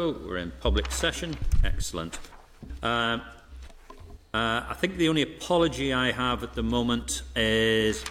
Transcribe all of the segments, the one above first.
Oh, we're in public session. Excellent. Um, uh, I think the only apology I have at the moment is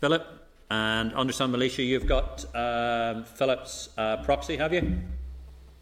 Philip. And understand, Maolíosa, you've got um, Philip's uh, proxy, have you?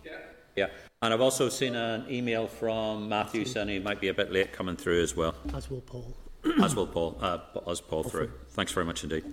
Yeah. Yeah. And I've also seen an email from Matthew saying he might be a bit late coming through as well. As will Paul. as will Paul. Uh, as Paul through. Thanks very much indeed.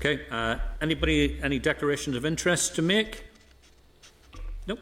Okay. Uh, anybody, any declarations of interest to make? Nope.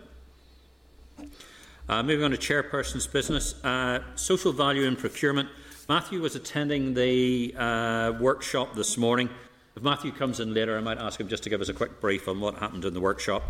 Uh, moving on to chairperson's business. Uh, social value in procurement. Matthew was attending the uh, workshop this morning. If Matthew comes in later, I might ask him just to give us a quick brief on what happened in the workshop.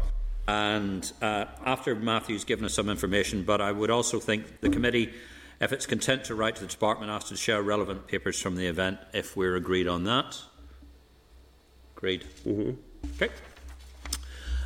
And uh, after Matthew's given us some information, but I would also think the committee, if it's content to write to the department, asked to share relevant papers from the event if we're agreed on that. Agreed. Mm-hmm. Okay.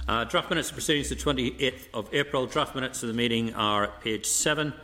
Uh, draft minutes of proceedings the 28th of April. Draft minutes of the meeting are at page 7.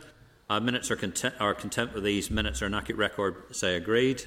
Uh, minutes are content, are content with these minutes are an accurate record. Say agreed.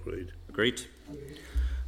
Agreed. Agreed.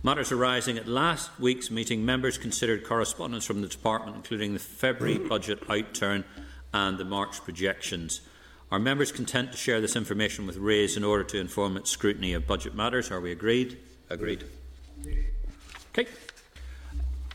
Matters arising at last week's meeting, members considered correspondence from the Department, including the February budget outturn and the March projections. Are members content to share this information with RAISE in order to inform its scrutiny of budget matters? Are we agreed? Agreed. Okay.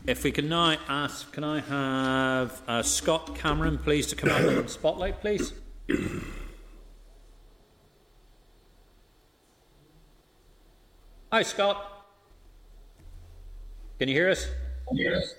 If we can now ask, can I have uh, Scott Cameron, please, to come up in the spotlight, please? Hi, Scott. Can you hear us? Yes.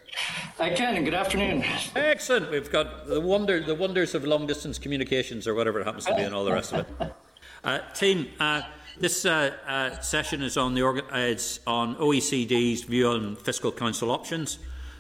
I can, and good afternoon. Excellent. We've got the wonder, the wonders of long distance communications, or whatever it happens to be, and all the rest of it. Uh, team, uh, this uh, uh session is on the uh, it's on OECD's view on fiscal council options.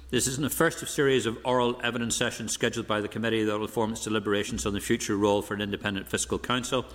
This is the first of a series of oral evidence sessions scheduled by the committee that will form its deliberations on the future role for an independent fiscal council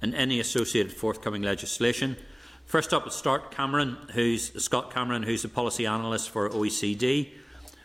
and any associated forthcoming legislation. First up, let's start Cameron, who's Scott Cameron, who's the policy analyst for OECD.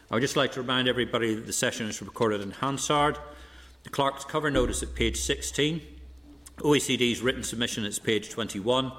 I would just like to remind everybody that the session is recorded in Hansard. The clerk's cover notice at page 16, OECD's written submission is page 21,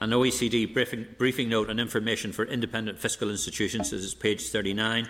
an OECD briefing, briefing note on information for independent fiscal institutions is page 39,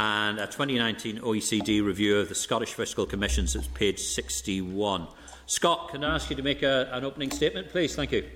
and a 2019 OECD review of the Scottish Fiscal Commissions is page 61. Scott, can I ask you to make a, an opening statement, please? Thank you.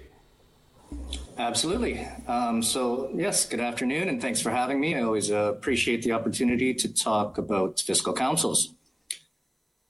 Absolutely. Um, so, yes, good afternoon, and thanks for having me. I always uh, appreciate the opportunity to talk about fiscal councils.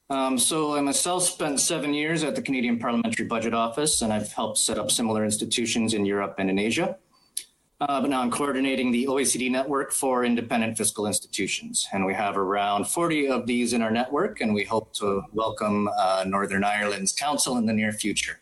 Um, so, I myself spent seven years at the Canadian Parliamentary Budget Office, and I've helped set up similar institutions in Europe and in Asia. Uh, but now I'm coordinating the OECD network for independent fiscal institutions. And we have around 40 of these in our network, and we hope to welcome uh, Northern Ireland's Council in the near future.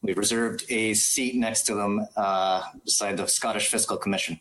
We've reserved a seat next to them uh, beside the Scottish Fiscal Commission.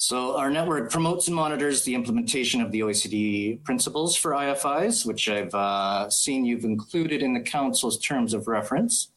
So our network promotes and monitors the implementation of the OECD principles for IFIs, which I've uh, seen you've included in the Council's terms of reference.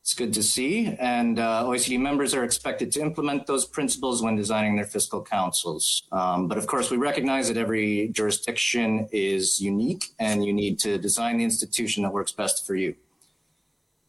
It's good to see. And uh, OECD members are expected to implement those principles when designing their fiscal councils. Um, but of course, we recognize that every jurisdiction is unique and you need to design the institution that works best for you.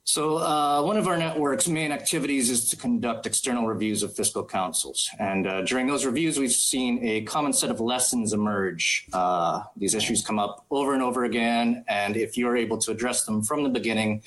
So uh, one of our network's main activities is to conduct external reviews of fiscal councils. And uh, during those reviews, we've seen a common set of lessons emerge. Uh, these issues come up over and over again. And if you're able to address them from the beginning,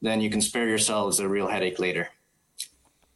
then you can spare yourselves a real headache later.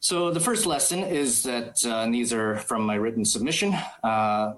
So the first lesson is that, uh, and these are from my written submission, uh,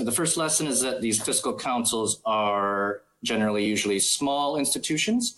the first lesson is that these fiscal councils are generally usually small institutions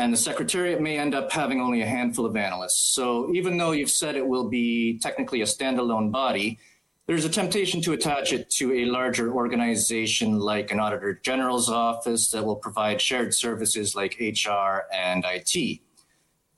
and the Secretariat may end up having only a handful of analysts. So even though you've said it will be technically a standalone body, there's a temptation to attach it to a larger organization like an Auditor General's office that will provide shared services like HR and IT.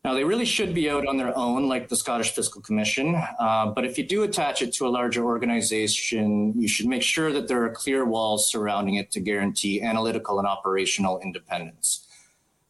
Now, they really should be out on their own, like the Scottish Fiscal Commission. Uh, but if you do attach it to a larger organization, you should make sure that there are clear walls surrounding it to guarantee analytical and operational independence.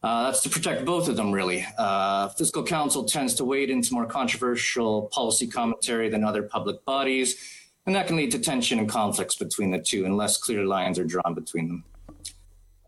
Uh, that's to protect both of them, really. Uh, fiscal council tends to wade into more controversial policy commentary than other public bodies, and that can lead to tension and conflicts between the two unless clear lines are drawn between them.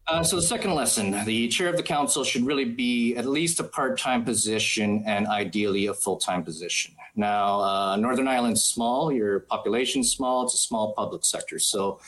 Uh, so, the second lesson the chair of the council should really be at least a part time position and ideally a full time position. Now, uh, Northern Ireland's small, your population's small, it's a small public sector. So,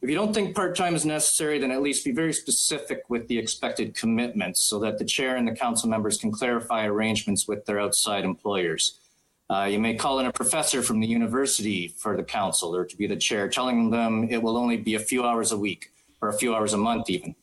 If you don't think part-time is necessary, then at least be very specific with the expected commitments so that the chair and the council members can clarify arrangements with their outside employers. Uh, you may call in a professor from the university for the council or to be the chair, telling them it will only be a few hours a week or a few hours a month even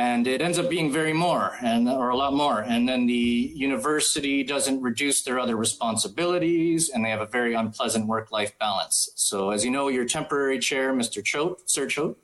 and it ends up being very more and or a lot more. And then the university doesn't reduce their other responsibilities and they have a very unpleasant work-life balance. So as you know your temporary chair mr Chote sir Chote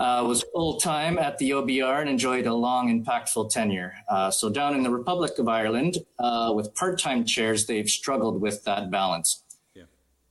uh, was full-time at the obr and enjoyed a long impactful tenure. Uh, so down in the republic of ireland uh, with part-time chairs they've struggled with that balance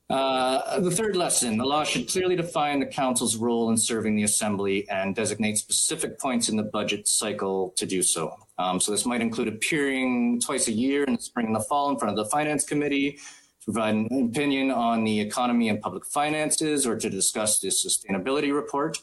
uh, the third lesson, the law should clearly define the council's role in serving the assembly and designate specific points in the budget cycle to do so. Um, so this might include appearing twice a year in the spring and the fall in front of the finance committee to provide an opinion on the economy and public finances or to discuss the sustainability report.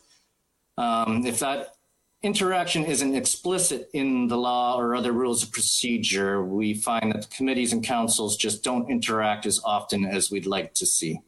Um, if that interaction isn't explicit in the law or other rules of procedure, we find that the committees and councils just don't interact as often as we'd like to see.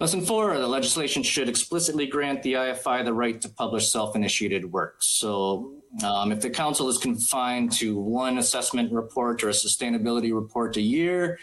Lesson four, the legislation should explicitly grant the IFI the right to publish self-initiated work. So um, if the council is confined to one assessment report or a sustainability report a year,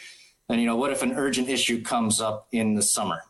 then, you know, what if an urgent issue comes up in the summer?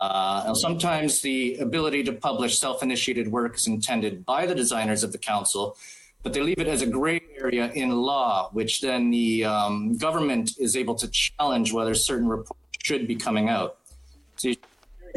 Uh, sometimes the ability to publish self-initiated work is intended by the designers of the council, but they leave it as a gray area in law, which then the um, government is able to challenge whether certain reports should be coming out. So you're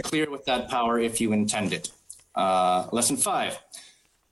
clear with that power if you intend it. Uh, lesson five.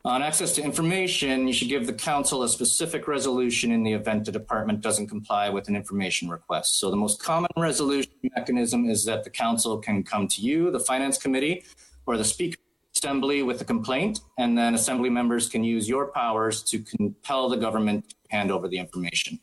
On access to information, you should give the council a specific resolution in the event the department doesn't comply with an information request. So the most common resolution mechanism is that the council can come to you, the finance committee, or the speaker assembly with a complaint, and then assembly members can use your powers to compel the government to hand over the information.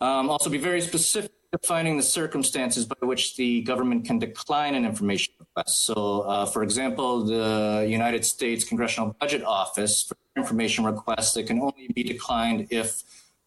Um, also be very specific defining the circumstances by which the government can decline an information request. So, uh, for example, the United States Congressional Budget Office for information requests that can only be declined if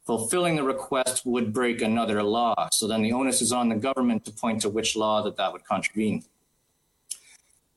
fulfilling the request would break another law. So then the onus is on the government to point to which law that that would contravene.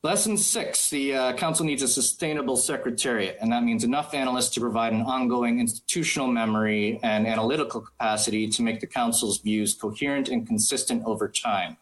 Lesson six, the uh, council needs a sustainable secretariat, and that means enough analysts to provide an ongoing institutional memory and analytical capacity to make the council's views coherent and consistent over time.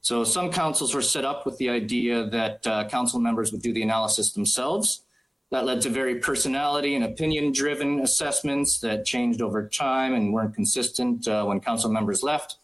So some councils were set up with the idea that uh, council members would do the analysis themselves. That led to very personality and opinion driven assessments that changed over time and weren't consistent uh, when council members left.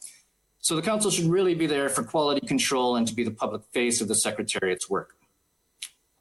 So the council should really be there for quality control and to be the public face of the secretariat's work.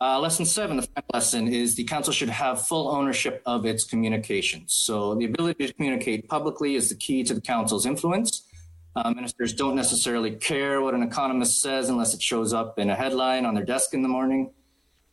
Uh, lesson seven, the final lesson is the council should have full ownership of its communications. So the ability to communicate publicly is the key to the council's influence. Uh, ministers don't necessarily care what an economist says unless it shows up in a headline on their desk in the morning.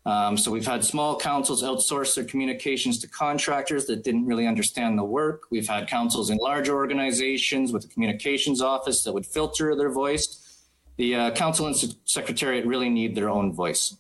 Um, so we've had small councils outsource their communications to contractors that didn't really understand the work. We've had councils in large organizations with a communications office that would filter their voice. The uh, council and secretariat really need their own voice.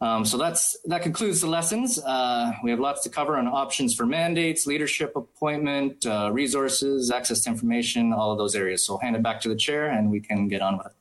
Um, so that's that concludes the lessons. Uh, we have lots to cover on options for mandates, leadership appointment, uh, resources, access to information, all of those areas. So I'll hand it back to the chair and we can get on with it.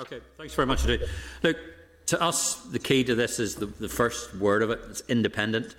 Okay, thanks very much indeed. Look, to us, the key to this is the, the first word of it. It's independent.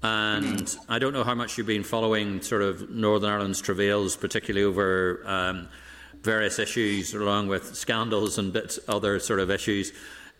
And I don't know how much you've been following sort of Northern Ireland's travails, particularly over um, various issues, along with scandals and bits other sort of issues.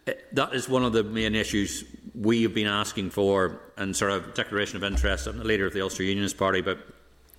that is one of the main issues we have been asking for, and sort of declaration of interest. I'm the leader of the Ulster Unionist Party, but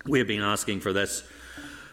we have been asking for this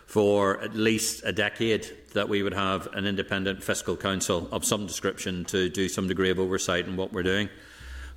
for at least a decade that we would have an independent fiscal council of some description to do some degree of oversight in what we're doing.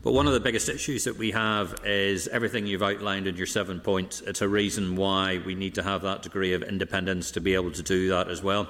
But one of the biggest issues that we have is everything you've outlined in your seven points. It's a reason why we need to have that degree of independence to be able to do that as well.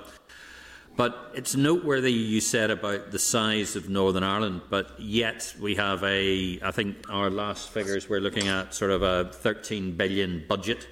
But it's noteworthy you said about the size of Northern Ireland, but yet we have a, I think our last figures we're looking at sort of a 13 billion budget.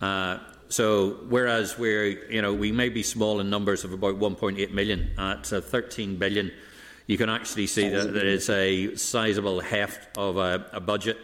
Uh, so whereas we're, you know, we may be small in numbers of about 1.8 million at uh, 13 billion, you can actually see that there is a sizable heft of a, a budget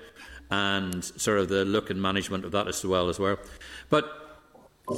and sort of the look and management of that as well as well. But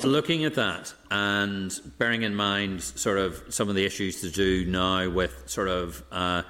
looking at that and bearing in mind sort of some of the issues to do now with sort of uh,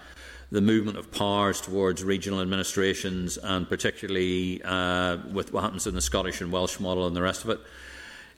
the movement of powers towards regional administrations, and particularly uh, with what happens in the Scottish and Welsh model and the rest of it.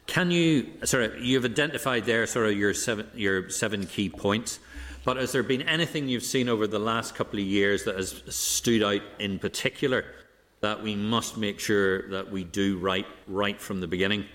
Can you, sorry, you've identified there sort of your seven, your seven key points, but has there been anything you've seen over the last couple of years that has stood out in particular that we must make sure that we do right right from the beginning?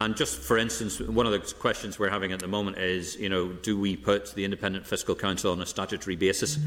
And just for instance, one of the questions we're having at the moment is, you know, do we put the Independent Fiscal Council on a statutory basis?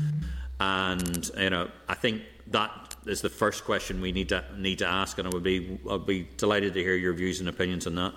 And you know, I think that is the first question we need to need to ask, and I would be I'd be delighted to hear your views and opinions on that.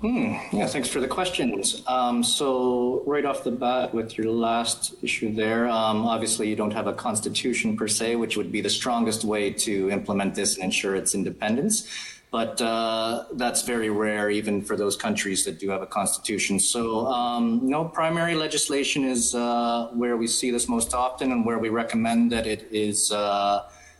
Hmm. Yeah, thanks for the questions. Um, so, right off the bat, with your last issue there, um, obviously you don't have a constitution per se, which would be the strongest way to implement this and ensure its independence. But uh, that's very rare, even for those countries that do have a constitution. So, um, no, primary legislation is uh, where we see this most often and where we recommend that it is. Uh,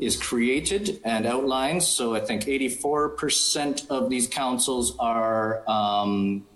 is created and outlined. So I think 84% of these councils are, um,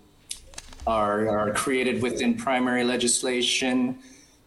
are, are created within primary legislation.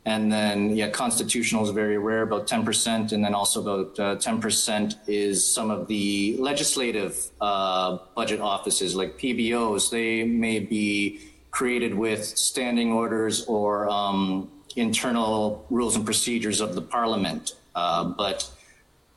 And then, yeah, constitutional is very rare, about 10%. And then also about uh, 10% is some of the legislative uh, budget offices like PBOs. They may be created with standing orders or um, internal rules and procedures of the parliament. Uh, but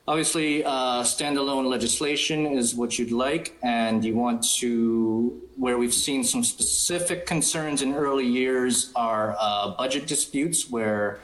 Obviously, uh, standalone legislation is what you'd like, and you want to, where we've seen some specific concerns in early years are uh, budget disputes where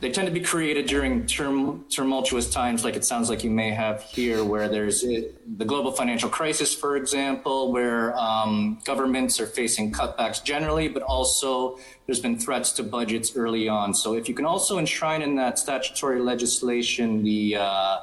they tend to be created during term, tumultuous times, like it sounds like you may have here, where there's it, the global financial crisis, for example, where um, governments are facing cutbacks generally, but also there's been threats to budgets early on. So if you can also enshrine in that statutory legislation the uh,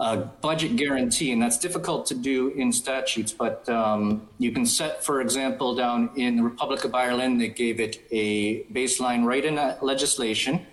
uh, budget guarantee, and that's difficult to do in statutes, but um, you can set, for example, down in the Republic of Ireland, they gave it a baseline right in legislation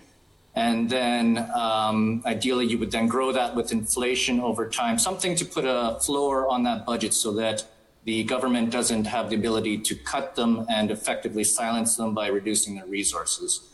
and then um, ideally, you would then grow that with inflation over time, something to put a floor on that budget so that the government doesn't have the ability to cut them and effectively silence them by reducing their resources.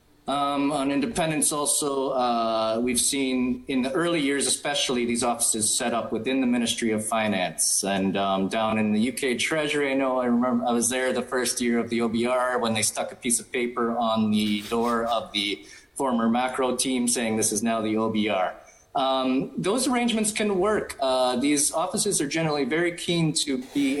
Um, on independence, also, uh, we've seen in the early years, especially, these offices set up within the Ministry of Finance. And um, down in the UK Treasury, I know I remember I was there the first year of the OBR when they stuck a piece of paper on the door of the former macro team saying this is now the OBR. Um, those arrangements can work. Uh, these offices are generally very keen to be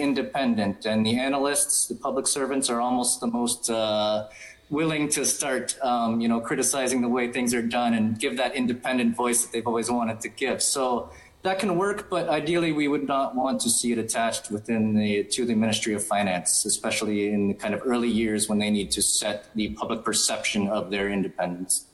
independent, and the analysts, the public servants, are almost the most uh, willing to start, um, you know, criticizing the way things are done and give that independent voice that they've always wanted to give. So that can work, but ideally we would not want to see it attached within the to the Ministry of Finance, especially in the kind of early years when they need to set the public perception of their independence.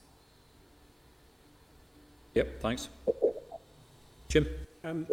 Yep, thanks. Jim? Um,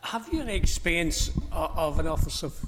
have you any experience of, of an Office of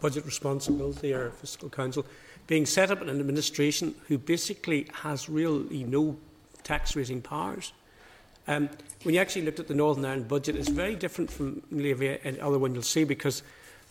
Budget Responsibility or Fiscal Council being set up in an administration who basically has really no tax-raising powers? Um, when you actually looked at the Northern Ireland budget, it's very different from nearly any other one you'll see because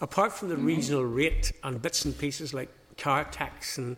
apart from the regional rate and bits and pieces like car tax and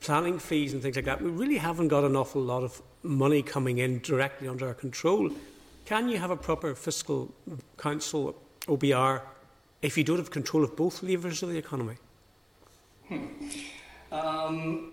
planning fees and things like that, we really haven't got an awful lot of money coming in directly under our control. Can you have a proper fiscal council, OBR, if you don't have control of both levers of the economy? Hmm. Um,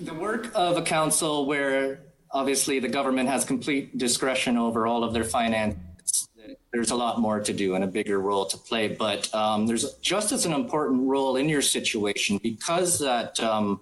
the work of a council where obviously the government has complete discretion over all of their finances. There's a lot more to do and a bigger role to play, but um, there's just as an important role in your situation because that um,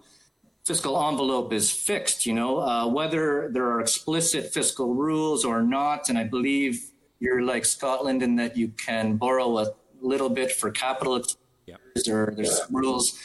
fiscal envelope is fixed, you know, uh, whether there are explicit fiscal rules or not. And I believe you're like Scotland in that you can borrow a little bit for capital yep. or there's yeah. rules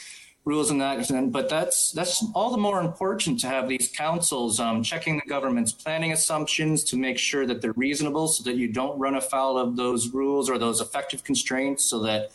rules in that but that's that's all the more important to have these councils um, checking the government's planning assumptions to make sure that they're reasonable so that you don't run afoul of those rules or those effective constraints so that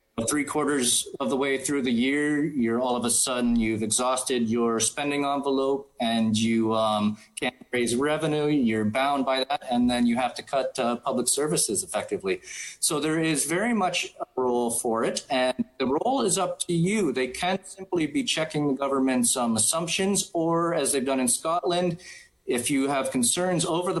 three quarters of the way through the year you're all of a sudden you've exhausted your spending envelope and you um, can't raise revenue you're bound by that and then you have to cut uh, public services effectively so there is very much a role for it, and the role is up to you. They can't simply be checking the government's um, assumptions, or as they've done in Scotland, if you have concerns over the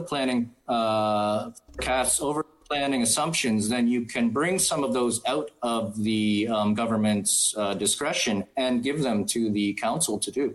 planning uh, forecasts, over planning assumptions, then you can bring some of those out of the um, government's uh, discretion and give them to the council to do.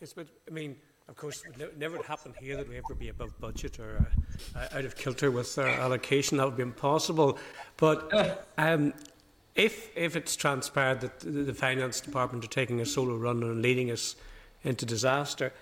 Yes, but I mean, of course, it would never happen here that we ever be above budget or uh, out of kilter with our allocation. That would be impossible. But um, if if it's transpired that the, the finance department are taking a solo run and leading us into disaster,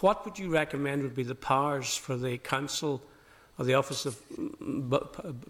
what would you recommend would be the powers for the council or the Office of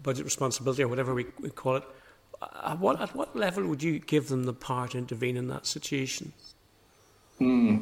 Budget Responsibility or whatever we, we call it? At what, at what level would you give them the power to intervene in that situation? Hmm.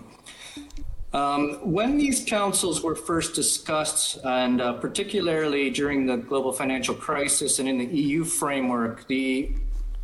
Um, when these councils were first discussed, and uh, particularly during the global financial crisis and in the EU framework, the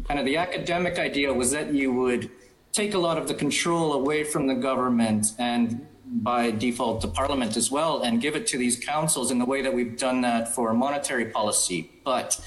kind of the academic idea was that you would take a lot of the control away from the government and by default to parliament as well and give it to these councils in the way that we've done that for monetary policy. But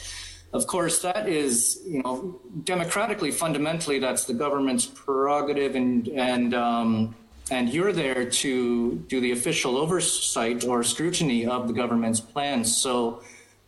of course, that is, you know, democratically, fundamentally, that's the government's prerogative and, and, um, and you're there to do the official oversight or scrutiny of the government's plans. So,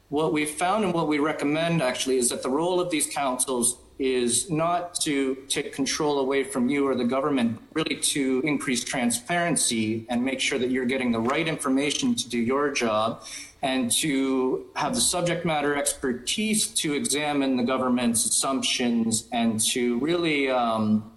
what we found and what we recommend actually is that the role of these councils is not to take control away from you or the government, really to increase transparency and make sure that you're getting the right information to do your job and to have the subject matter expertise to examine the government's assumptions and to really um,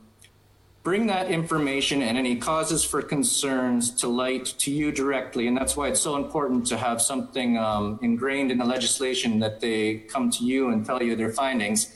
bring that information and any causes for concerns to light to you directly. And that's why it's so important to have something um, ingrained in the legislation that they come to you and tell you their findings.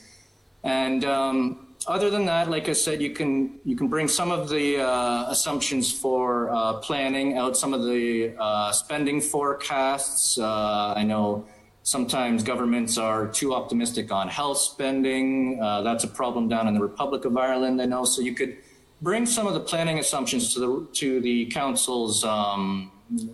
And um, other than that, like I said, you can you can bring some of the uh, assumptions for uh, planning out, some of the uh, spending forecasts. Uh, I know sometimes governments are too optimistic on health spending. Uh, that's a problem down in the Republic of Ireland. I know, so you could bring some of the planning assumptions to the to the council's um,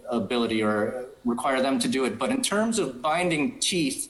ability or require them to do it. But in terms of binding teeth,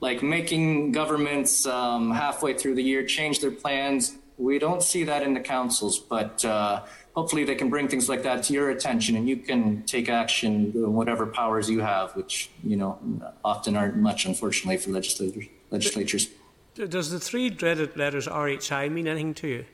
like making governments um, halfway through the year change their plans, we don't see that in the councils. But uh, hopefully, they can bring things like that to your attention, and you can take action, whatever powers you have, which you know often aren't much, unfortunately, for legislators. Legislatures. Does the three dreaded letters RHI mean anything to you?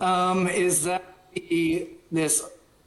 Um, is that the, this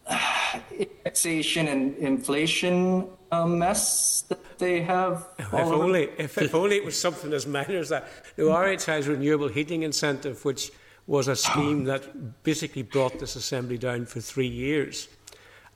indexation and inflation um, mess that they have? If only, if, if, only it was something as minor as that. The RHI's renewable heating incentive, which was a scheme that basically brought this assembly down for three years,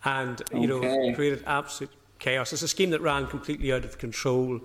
and you okay. know created absolute chaos. It's a scheme that ran completely out of control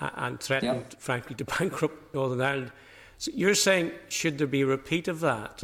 uh, and threatened, frankly, to bankrupt Northern Ireland. So you're saying, should there be a repeat of that?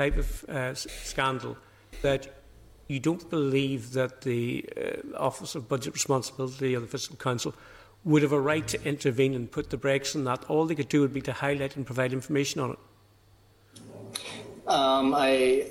type of uh, scandal that you don't believe that the uh, Office of Budget Responsibility or the Fiscal Council would have a right to intervene and put the brakes on that. All they could do would be to highlight and provide information on it. Um, I,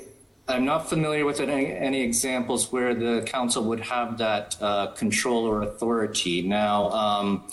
I'm not familiar with any, any, examples where the council would have that uh, control or authority. Now, um,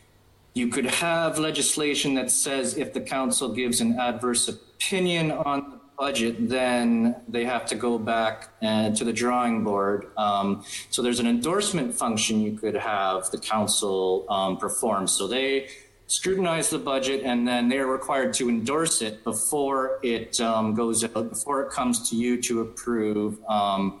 you could have legislation that says if the council gives an adverse opinion on budget, then they have to go back uh, to the drawing board. Um, so there's an endorsement function you could have the council um, perform. So they scrutinize the budget and then they're required to endorse it before it um, goes out, before it comes to you to approve. Um,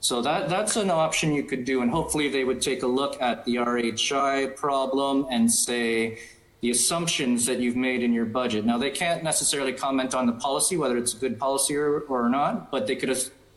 so that that's an option you could do, and hopefully they would take a look at the RHI problem and say the assumptions that you've made in your budget. Now, they can't necessarily comment on the policy, whether it's a good policy or, or not, but they could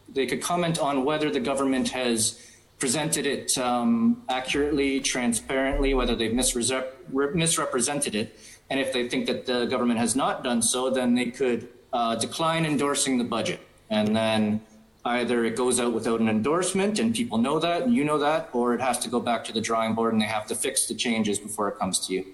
they could comment on whether the government has presented it um, accurately, transparently, whether they've misrepresented it. And if they think that the government has not done so, then they could uh, decline endorsing the budget. And then either it goes out without an endorsement and people know that and you know that, or it has to go back to the drawing board and they have to fix the changes before it comes to you.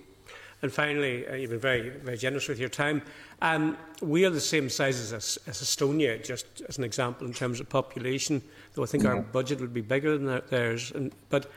And finally, uh, you've been very, very generous with your time. Um, we are the same size as, as Estonia, just as an example in terms of population, though I think mm-hmm. our budget would be bigger than theirs. And, but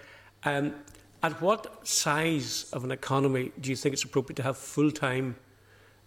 um, at what size of an economy do you think it's appropriate to have full-time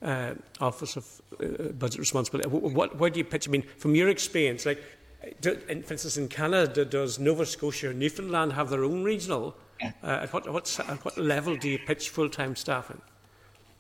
uh, Office of uh, Budget Responsibility? What, what, where do you pitch? I mean, from your experience, like, do, in, for instance, in Canada, does Nova Scotia or Newfoundland have their own regional Uh, at, what, what, at what level do you pitch full-time staffing?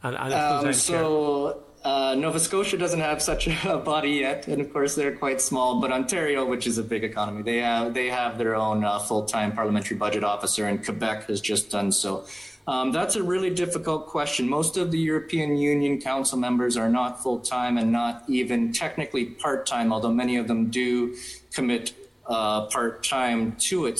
And, and um, so uh, Nova Scotia doesn't have such a body yet, and of course they're quite small. But Ontario, which is a big economy, they have they have their own uh, full-time parliamentary budget officer, and Quebec has just done so. Um, that's a really difficult question. Most of the European Union Council members are not full time and not even technically part time, although many of them do commit uh, part time to it.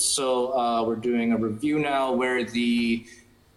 So uh, we're doing a review now where the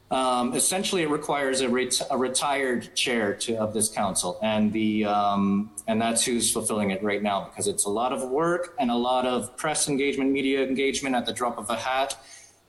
um, essentially it requires a, ret- a retired chair to, of this council, and the um, and that's who's fulfilling it right now because it's a lot of work and a lot of press engagement, media engagement at the drop of a hat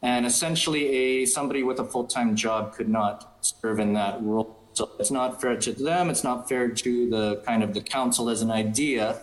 and essentially, a somebody with a full time job could not serve in that role. So it's not fair to them. It's not fair to the kind of the council as an idea.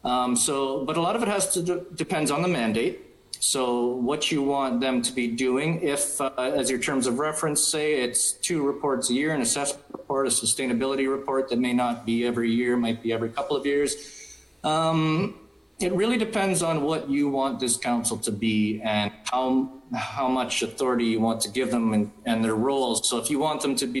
Um, so, but a lot of it has to do, depends on the mandate. So, what you want them to be doing, if, uh, as your terms of reference say, it's two reports a year, an assessment report, a sustainability report that may not be every year, might be every couple of years. Um, it really depends on what you want this council to be and how how much authority you want to give them and, and their roles. So if you want them to be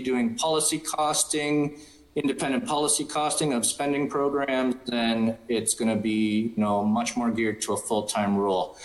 doing policy costing, independent policy costing of spending programs, then it's going to be you know much more geared to a full time role.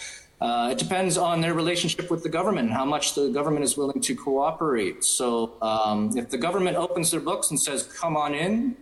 Uh, it depends on their relationship with the government, how much the government is willing to cooperate. So um, if the government opens their books and says, "Come on in,"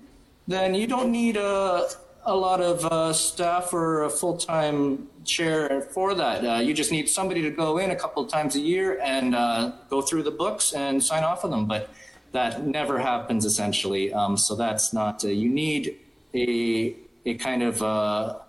then you don't need a a lot of uh, staff or a full-time chair for that. Uh, you just need somebody to go in a couple of times a year and uh, go through the books and sign off on them. But that never happens essentially. Um, so that's not. Uh, you need a a kind of uh,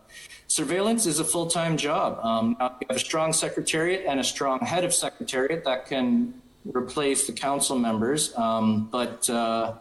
surveillance is a full-time job. Um, you have a strong secretariat and a strong head of secretariat that can replace the council members. Um, but uh,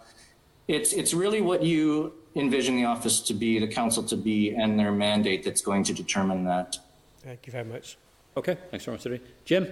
it's it's really what you envision the office to be, the council to be, and their mandate that's going to determine that. Thank you very much. Okay, thanks very much, Today. Jim?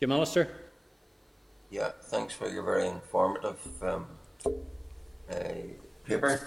Jim Allister? Yeah, thanks for your very informative um, uh, paper.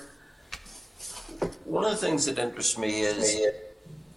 One of the things that interests me is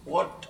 what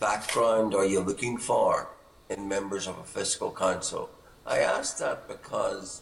background are you looking for in members of a fiscal council? I ask that because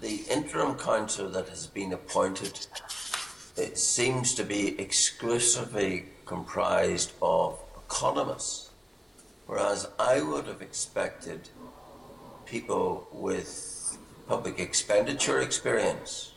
the interim council that has been appointed it seems to be exclusively comprised of economists, whereas I would have expected people with public expenditure experience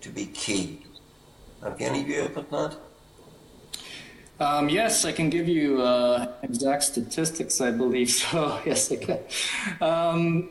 to be key. Have you any view about that? Um, yes, I can give you uh, exact statistics, I believe. So, yes, I can. Um,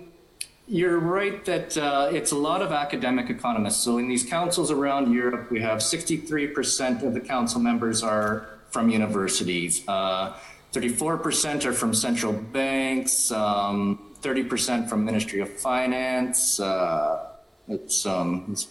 you're right that uh, it's a lot of academic economists. So in these councils around Europe, we have 63% of the council members are from universities. Uh, 34% are from central banks. Um, 30% from Ministry of Finance. Uh, it's, um, it's,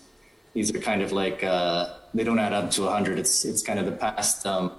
these are kind of like uh, they don't add up to 100. It's it's kind of the past um,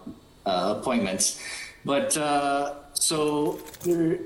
uh, appointments, but uh, so there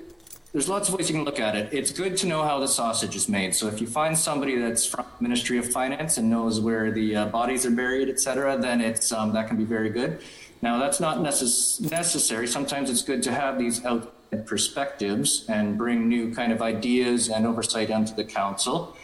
there's lots of ways you can look at it. It's good to know how the sausage is made. So if you find somebody that's from Ministry of Finance and knows where the uh, bodies are buried, et cetera, then it's um, that can be very good. Now that's not necess- necessary. Sometimes it's good to have these outside perspectives and bring new kind of ideas and oversight onto the council.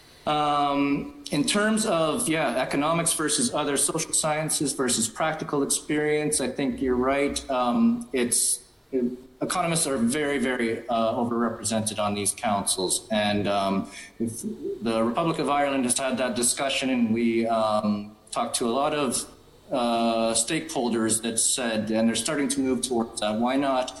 Um, in terms of yeah, economics versus other social sciences versus practical experience, I think you're right. Um, it's it, economists are very, very uh, overrepresented on these councils. And um, the Republic of Ireland has had that discussion, and we um, talked to a lot of uh, stakeholders that said, and they're starting to move towards that. Why not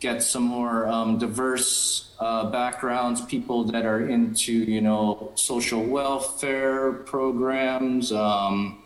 get some more um, diverse uh, backgrounds, people that are into, you know, social welfare programs? Um,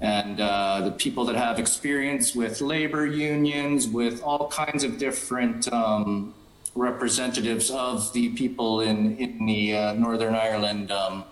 and uh, the people that have experience with labor unions, with all kinds of different um, representatives of the people in, in the uh, Northern Ireland um,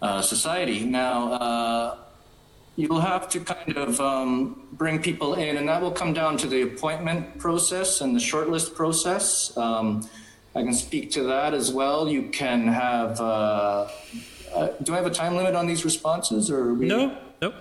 uh, society. Now, uh, you'll have to kind of um, bring people in, and that will come down to the appointment process and the shortlist process. Um, I can speak to that as well. You can have. Uh, uh, do I have a time limit on these responses, or we... No, no.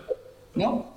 No.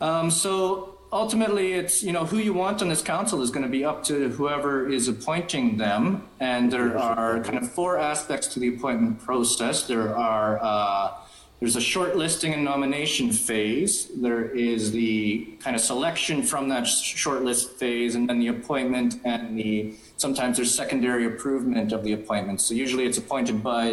Um, so ultimately, it's you know who you want on this council is going to be up to whoever is appointing them, and there are kind of four aspects to the appointment process. There are uh, there's a shortlisting and nomination phase. There is the kind of selection from that shortlist phase, and then the appointment and the sometimes there's secondary approval of the appointment. So usually it's appointed by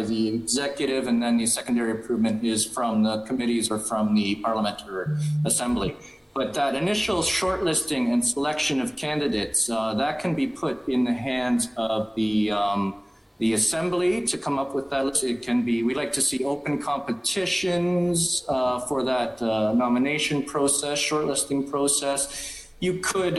the executive, and then the secondary approval is from the committees or from the parliament or assembly. But that initial shortlisting and selection of candidates, uh, that can be put in the hands of the um, the assembly to come up with that list. It can be, we like to see open competitions uh, for that uh, nomination process, shortlisting process. You could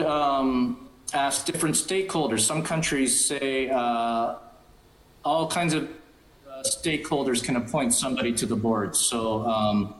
um, ask different stakeholders. Some countries say uh, all kinds of uh, stakeholders can appoint somebody to the board. So um,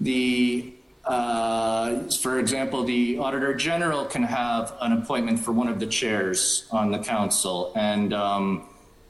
the uh, for example, the Auditor General can have an appointment for one of the chairs on the council, and um,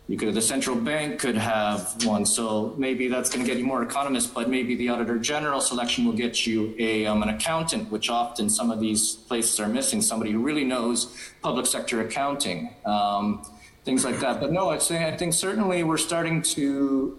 you could the central bank could have one. So maybe that's going to get you more economists but maybe the auditor general selection will get you a um, an accountant which often some of these places are missing. Somebody who really knows public sector accounting um, things like that. But no i'd say i think certainly we're starting to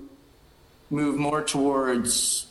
move more towards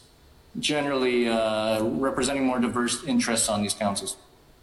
generally uh, representing more diverse interests on these councils.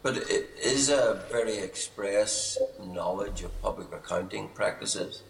But it is a very express knowledge of public accounting practices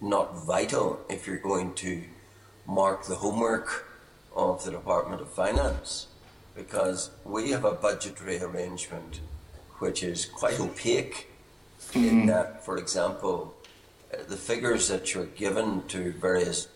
not vital if you're going to mark the homework of the Department of Finance because we have a budgetary arrangement which is quite opaque mm-hmm. in that, for example, the figures that you're given to various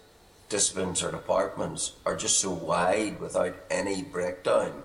disciplines or departments are just so wide without any breakdown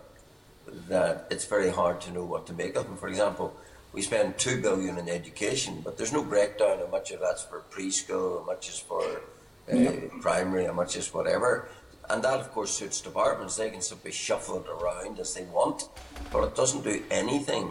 that it's very hard to know what to make of them. For example, we spend two billion in education, but there's no breakdown how much of that's for preschool, how much is for uh, yep. primary, how much is whatever. And that, of course, suits departments. They can simply shuffle it around as they want, but it doesn't do anything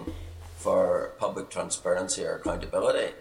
for public transparency or accountability.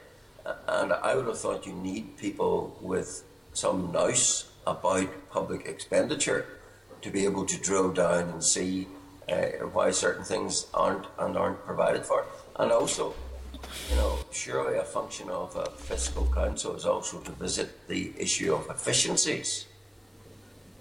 And I would have thought you need people with some nous about public expenditure to be able to drill down and see uh, why certain things aren't and aren't provided for. And also, you know, surely a function of a fiscal council is also to visit the issue of efficiencies.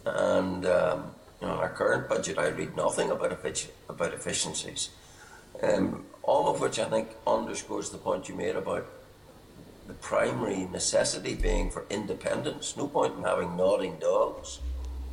And um, you know, our current budget, I read nothing about about efficiencies. Um, all of which I think underscores the point you made about the primary necessity being for independence. No point in having nodding dogs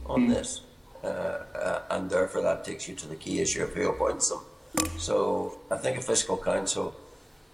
on mm. this. Uh, uh, and therefore, that takes you to the key issue of who appoints them. So I think a fiscal council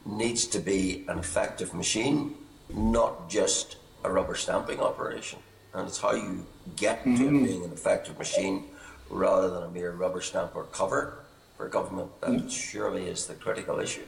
needs to be an effective machine, not just a rubber stamping operation. And it's how you get mm-hmm. to being an effective machine rather than a mere rubber stamp or cover for government that mm-hmm. surely is the critical issue.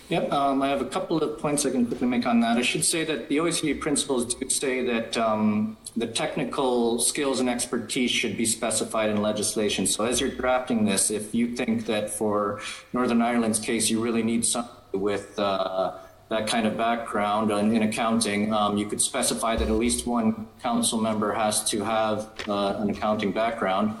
Yep, um, I have a couple of points I can quickly make on that. I should say that the OECD principles do say that um, the technical skills and expertise should be specified in legislation. So as you're drafting this, if you think that for Northern Ireland's case, you really need something with uh, that kind of background in, in accounting, um, you could specify that at least one council member has to have uh, an accounting background.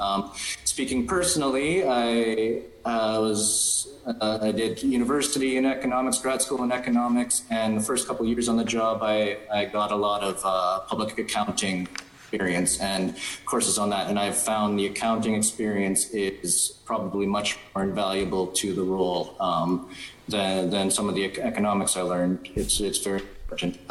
Um, speaking personally, I uh, was uh, I did university in economics, grad school in economics, and the first couple years on the job, I, I got a lot of uh, public accounting experience and courses on that. And I've found the accounting experience is probably much more invaluable to the role um, than, than some of the economics I learned. It's, it's very important.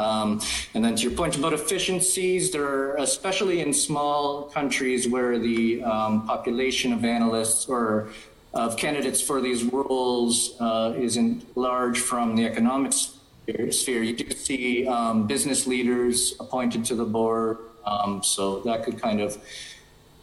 Um, and then to your point about efficiencies, there are, especially in small countries where the um, population of analysts or of candidates for these roles uh, isn't large from the economic sphere. You do see um, business leaders appointed to the board, um, so that could kind of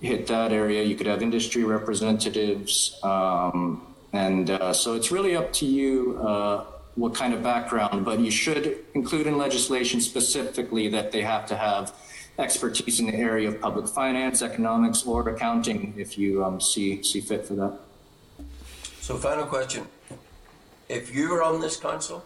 hit that area. You could have industry representatives, um, and uh, so it's really up to you uh, what kind of background. But you should include in legislation specifically that they have to have expertise in the area of public finance, economics, or accounting if you um, see, see fit for that. So, final question. If you were on this council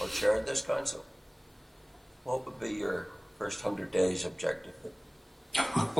or chaired this council, what would be your first 100 days objective?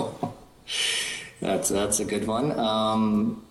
that's, that's a good one. Um,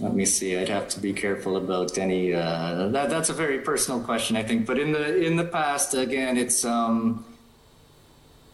let me see. I'd have to be careful about any. Uh, that, that's a very personal question, I think. But in the in the past, again, it's um,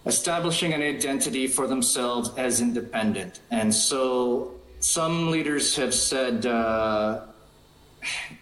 establishing an identity for themselves as independent. And so some leaders have said, uh,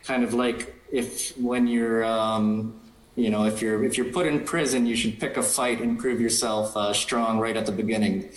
kind of like if when you're um, you know if you're if you're put in prison you should pick a fight and prove yourself uh, strong right at the beginning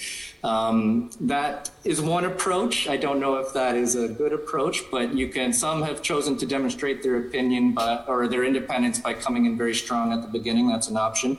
um, that is one approach. I don't know if that is a good approach, but you can. Some have chosen to demonstrate their opinion by, or their independence by coming in very strong at the beginning. That's an option.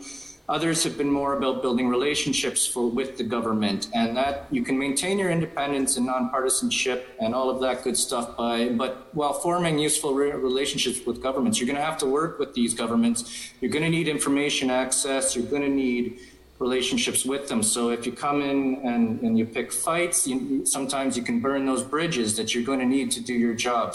Others have been more about building relationships for, with the government, and that you can maintain your independence and nonpartisanship and all of that good stuff by, but while forming useful re- relationships with governments, you're going to have to work with these governments. You're going to need information access. You're going to need relationships with them. So if you come in and, and you pick fights, you, sometimes you can burn those bridges that you're going to need to do your job.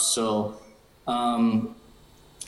So um,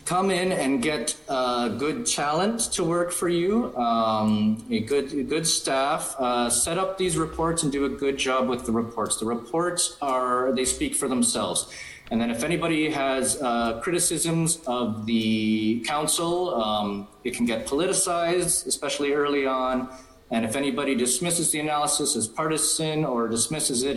come in and get uh, good talent to work for you, um, a good a good staff. Uh, set up these reports and do a good job with the reports. The reports are they speak for themselves. And then if anybody has uh, criticisms of the council, um, it can get politicized, especially early on. And if anybody dismisses the analysis as partisan or dismisses it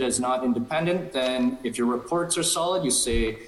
as not independent, then if your reports are solid, you say,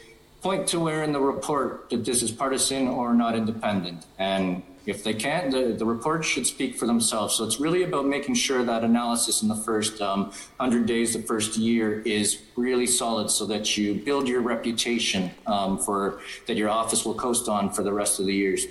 point to where in the report that this is partisan or not independent. And if they can't, the, the report should speak for themselves. So it's really about making sure that analysis in the first um, 100 days, the first year is really solid so that you build your reputation um, for that your office will coast on for the rest of the years.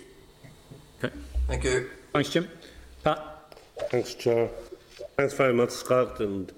Okay. Thank you. Thanks, Jim. Thanks, Chair. Thanks very much, Scott. And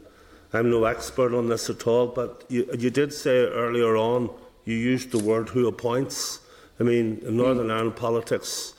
I'm no expert on this at all, but you, you did say earlier on you used the word "who appoints." I mean, in Northern Ireland politics,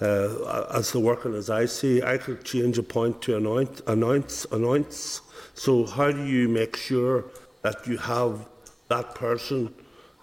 uh, as the working as I see, I could change a point to anoint, announce, announce. So, how do you make sure that you have that person,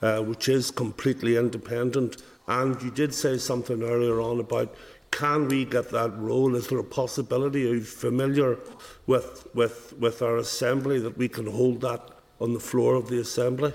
uh, which is completely independent? And you did say something earlier on about can we get that role? Is there a possibility? Are you familiar with, with, with our assembly that we can hold that on the floor of the assembly?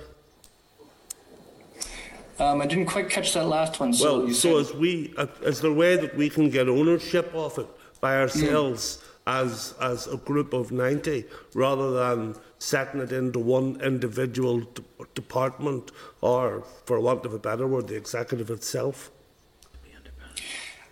Um, I didn't quite catch that last one. So well, so as we, uh, is there a way that we can get ownership of it by ourselves mm. as as a group of ninety, rather than setting it into one individual d- department, or, for want of a better word, the executive itself?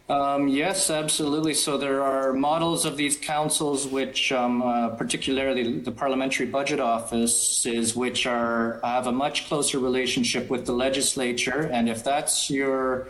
Um, yes, absolutely. So there are models of these councils, which um, uh, particularly the Parliamentary Budget Offices, which are have a much closer relationship with the legislature. And if that's your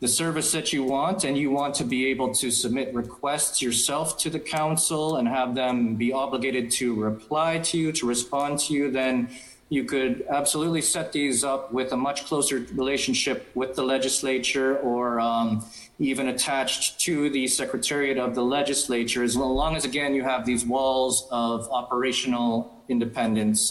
the service that you want, and you want to be able to submit requests yourself to the council and have them be obligated to reply to you, to respond to you, then you could absolutely set these up with a much closer relationship with the legislature or um, even attached to the secretariat of the legislature, as long as, again, you have these walls of operational independence.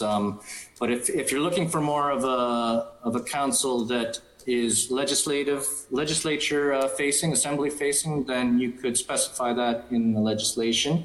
Um, but if, if you're looking for more of a, of a council that is legislative, legislature uh, facing, assembly facing, then you could specify that in the legislation.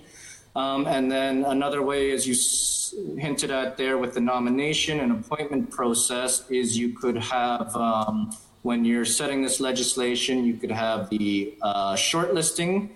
Um, and then another way, as you s- hinted at there with the nomination and appointment process, is you could have, um, when you're setting this legislation, you could have the uh, shortlisting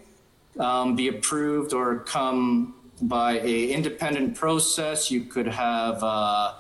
um, be approved or come by a independent process. You could have uh,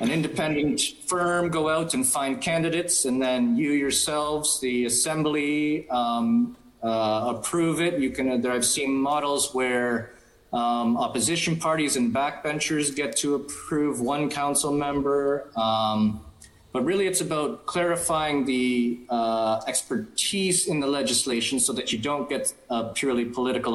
an independent firm go out and find candidates, and then you yourselves, the assembly, um, uh, approve it. You can. I've seen models where um, opposition parties and backbenchers get to approve one council member. Um, but really, it's about clarifying the uh, expertise in the legislation so that you don't get a purely political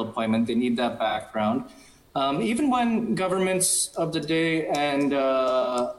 appointment. They need that background. Um, even when governments of the day and uh,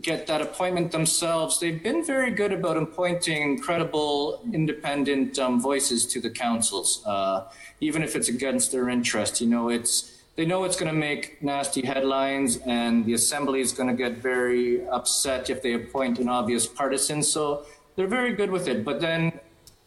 get that appointment themselves, they've been very good about appointing credible, independent um, voices to the councils, uh, even if it's against their interest. You know, it's they know it's going to make nasty headlines, and the assembly is going to get very upset if they appoint an obvious partisan. So they're very good with it. But then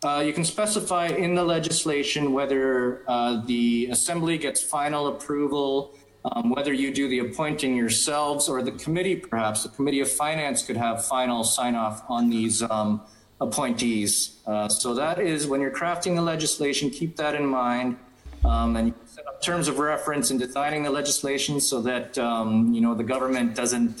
uh, you can specify in the legislation whether uh, the assembly gets final approval um, whether you do the appointing yourselves or the committee, perhaps the committee of finance could have final sign off on these um, appointees. Uh, so that is when you're crafting the legislation, keep that in mind. Um, and terms of reference in designing the legislation so that um, you know the government doesn't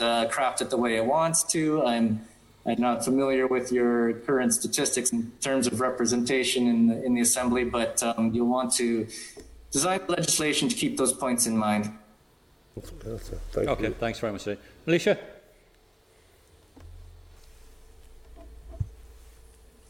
uh, craft it the way it wants to. I'm I'm not familiar with your current statistics in terms of representation in the, in the assembly, but um, you'll want to design legislation to keep those points in mind. Thank Okay, you. thanks very much, Dave. Maolíosa?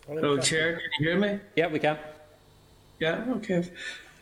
Hello, Chair. Can you hear me? Yeah, we can. Yeah, okay.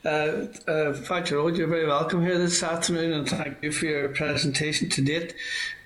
Uh, uh, Factor Road, you're very welcome here this afternoon, and thank you for your presentation to date.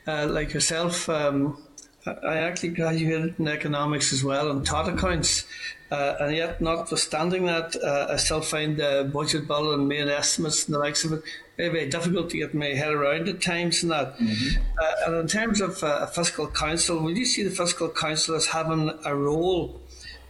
Uh, like yourself, um, I actually graduated in economics as well and taught accounts, uh, and yet, notwithstanding that, uh, I still find the budget bill and main estimates and the likes of it very, very difficult to get my head around at times. And that, mm-hmm. uh, and in terms of uh, a fiscal council, will you see the fiscal council as having a role?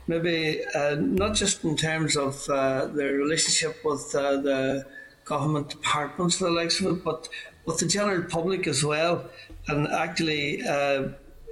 Maybe uh, not just in terms of uh, their relationship with the government departments, the likes of it, but with the general public as well, and actually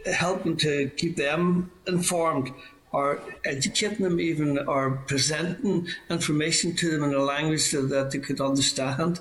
helping to keep them informed or educating them even or presenting information to them in a language that they could understand?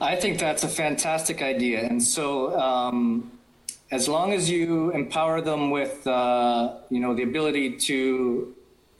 I think that's a fantastic idea. And so, um, as long as you empower them with, uh, you know, the ability to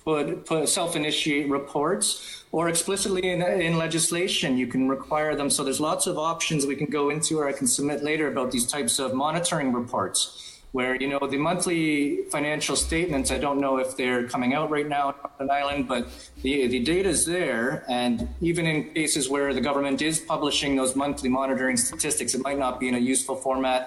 put, put self-initiate reports or explicitly in, in legislation, you can require them. So there's lots of options we can go into or I can submit later about these types of monitoring reports where you know the monthly financial statements i don't know if they're coming out right now on an island but the, the data is there. And even in cases where the government is publishing those monthly monitoring statistics it might not be in a useful format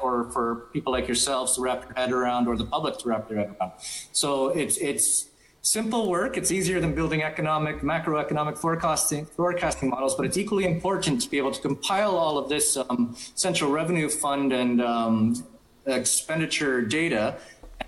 or for people like yourselves to wrap your head around or the public to wrap their head around. So it's it's simple work. It's easier than building economic macroeconomic forecasting forecasting models but it's equally important to be able to compile all of this um, central revenue fund and um, expenditure data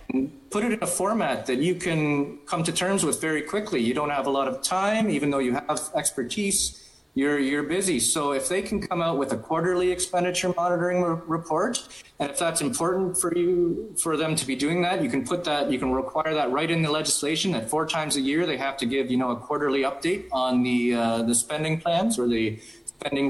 and put it in a format that you can come to terms with very quickly. You don't have a lot of time, even though you have expertise. You're you're busy. So if they can come out with a quarterly expenditure monitoring re- report, and if that's important for you for them to be doing that, you can put that you can require that right in the legislation that four times a year they have to give you know a quarterly update on the uh, the spending plans or the spending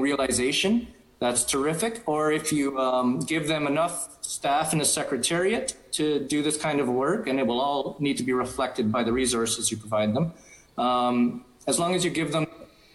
realization that's terrific. Or if you um, give them enough staff and a secretariat to do this kind of work, and it will all need to be reflected by the resources you provide them. Um, as long as you give them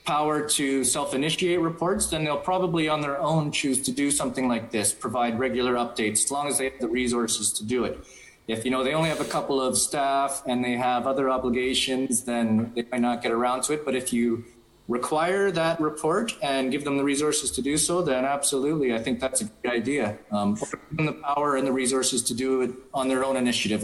power to self-initiate reports, then they'll probably on their own choose to do something like this, provide regular updates, as long as they have the resources to do it. If you know they only have a couple of staff and they have other obligations, then they might not get around to it. But if you require that report and give them the resources to do so, then absolutely, I think that's a good idea. Um, give them the power and the resources to do it on their own initiative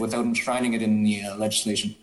without enshrining it in the uh, legislation.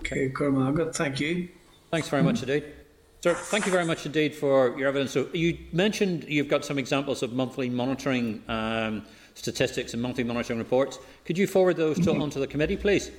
Okay, Cormac, thank you. Thanks very much indeed. Sir, thank you very much indeed for your evidence. So you mentioned you've got some examples of monthly monitoring um, statistics and monthly monitoring reports. Could you forward those to, mm-hmm. onto the committee, please?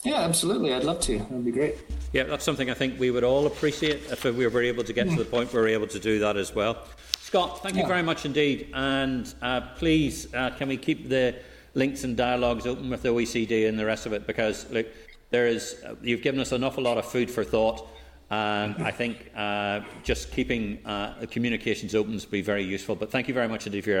Yeah, absolutely. I'd love to. That would be great. Yeah, that's something I think we would all appreciate if we were able to get to the point where we're able to do that as well. Scott, thank you very much indeed. And uh, please, uh, can we keep the links and dialogues open with the OECD and the rest of it? Because look, there is, uh, you've given us an awful lot of food for thought. And I think uh, just keeping uh, communications open will be very useful. But thank you very much indeed for your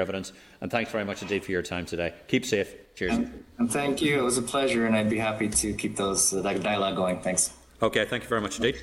evidence, and thanks very much indeed for your time today. Keep safe. Cheers. And, and thank you. It was a pleasure, and I'd be happy to keep those uh, dialogue going. Thanks. Okay. Thank you very much indeed.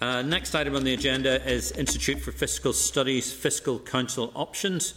Uh, next item on the agenda is Institute for Fiscal Studies Fiscal Council options.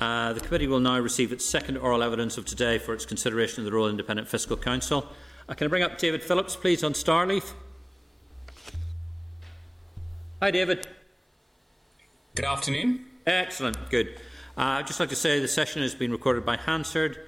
Uh, the committee will now receive its second oral evidence of today for its consideration of the Royal Independent Fiscal Council. Uh, can I bring up David Phillips, please, on Starleaf? Hi, David. Good afternoon. Excellent. Good. Uh, I'd just like to say the session has been recorded by Hansard.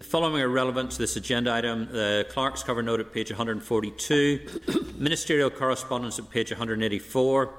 The following are relevant to this agenda item. The clerk's cover note at page 142, ministerial correspondence at page 184,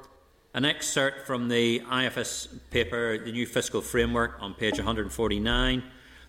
an excerpt from the IFS paper, the new fiscal framework, on page 149,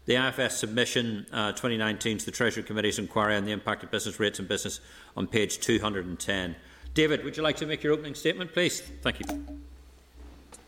the IFS submission uh, 2019 to the Treasury Committee's inquiry on the impact of business rates and business on page 210. David, would you like to make your opening statement, please? Thank you.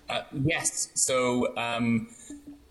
Uh, yes. So um,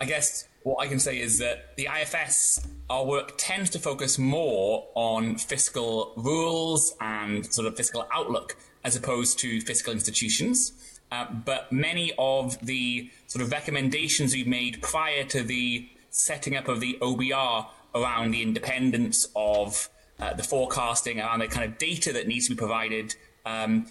I guess what I can say is that the IFS, our work tends to focus more on fiscal rules and sort of fiscal outlook as opposed to fiscal institutions. Uh, but many of the sort of recommendations we've made prior to the setting up of the OBR around the independence of uh, the forecasting, around the kind of data that needs to be provided um,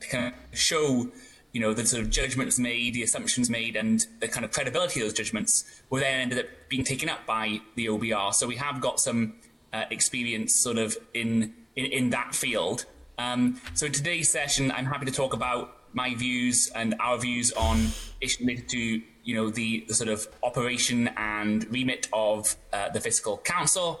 to kind of show you know, the sort of judgments made, the assumptions made, and the kind of credibility of those judgments were then ended up being taken up by the OBR. So we have got some uh, experience sort of in, in, in that field. Um, so in today's session, I'm happy to talk about my views and our views on issues related to, you know, the, the sort of operation and remit of uh, the Fiscal Council.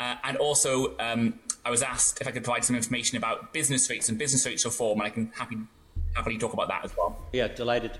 Uh, and also, um, I was asked if I could provide some information about business rates and business rates reform, and I can happy happily talk about that as well. Yeah, delighted.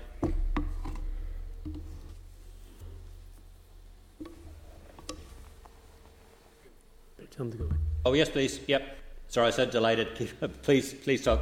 Oh yes, please. Yep. Sorry, I said delighted. please, please talk.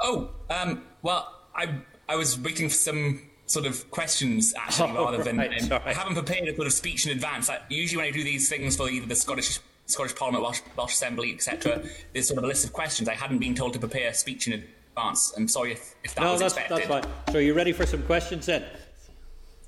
Oh, um, well, I I was waiting for some sort of questions actually, oh, rather than. Right, um, I haven't prepared a sort of speech in advance. I, usually, when I do these things for either the Scottish Scottish Parliament, Welsh, Welsh Assembly, etc., there's sort of a list of questions. I hadn't been told to prepare a speech in advance. I'm sorry if, if that no, was that's, expected. that's fine. So, are you ready for some questions then?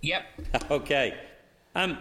Yep. okay. Um,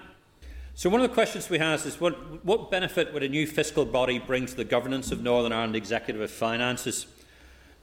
so, one of the questions we have is what, what benefit would a new fiscal body bring to the governance of Northern Ireland executive of finances?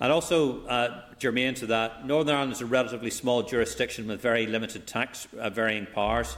And also, uh, germane to that, Northern Ireland is a relatively small jurisdiction with very limited tax uh, varying powers.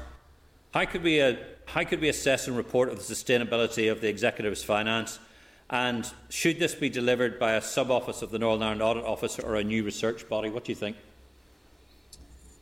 How could, we, uh, how could we assess and report on the sustainability of the executive's finance and should this be delivered by a sub office of the Northern Ireland Audit Office or a new research body? What do you think?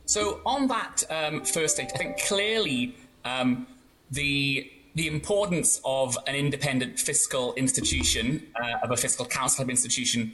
So, on that um, first date, I think clearly um, the the importance of an independent fiscal institution, uh, of a fiscal council type institution,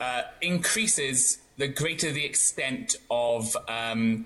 uh, increases the greater the extent of, um,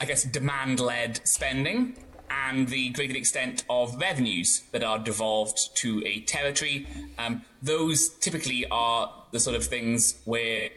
I guess, demand led spending and the greater extent of revenues that are devolved to a territory. Um, those typically are the sort of things where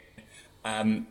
um,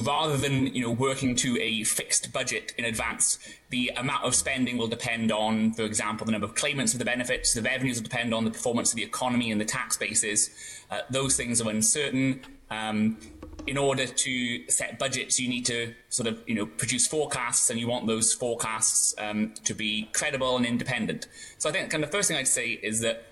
rather than you know working to a fixed budget in advance, the amount of spending will depend on, for example, the number of claimants of the benefits. The revenues will depend on the performance of the economy and the tax bases. Uh, those things are uncertain. Um, in order to set budgets, you need to sort of you know produce forecasts, and you want those forecasts um, to be credible and independent. So I think kind of the first thing I'd say is that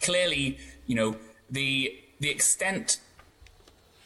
clearly, you know, the the extent,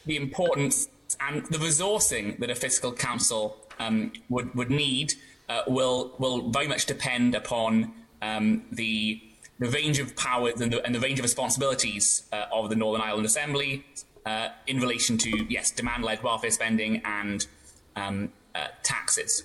the importance, and the resourcing that a fiscal council um, would would need uh, will will very much depend upon um, the the range of powers and the, and the range of responsibilities uh, of the Northern Ireland Assembly, uh, in relation to, yes, demand-led welfare spending and um, uh, taxes.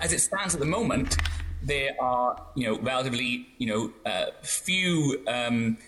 As it stands at the moment, there are, you know, relatively, you know, uh, few um,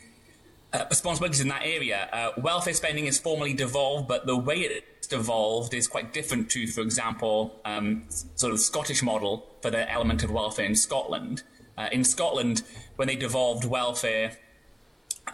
uh, responsibilities in that area. Uh, welfare spending is formally devolved, but the way it's devolved is quite different to, for example, um, sort of Scottish model for the element of welfare in Scotland. Uh, in Scotland, when they devolved welfare,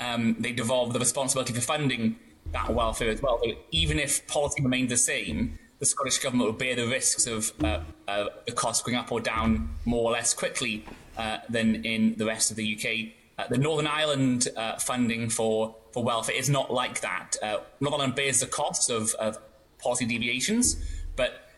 um, they devolved the responsibility for funding that welfare as well. even if policy remained the same, the Scottish Government would bear the risks of uh, uh, the cost going up or down more or less quickly uh, than in the rest of the UK. Uh, the Northern Ireland uh, funding for, for welfare is not like that. Uh, Northern Ireland bears the costs of, of policy deviations, but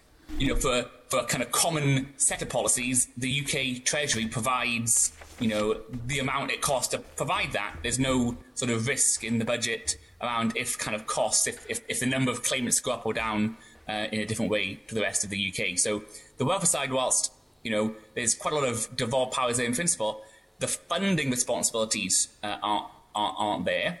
you know, for, for a kind of common set of policies, the UK Treasury provides you know the amount it costs to provide that. There's no sort of risk in the budget around if kind of costs, if, if, if the number of claimants go up or down uh, in a different way to the rest of the UK. So the welfare side, whilst you know there's quite a lot of devolved powers there in principle, the funding responsibilities uh, aren't, aren't, aren't there.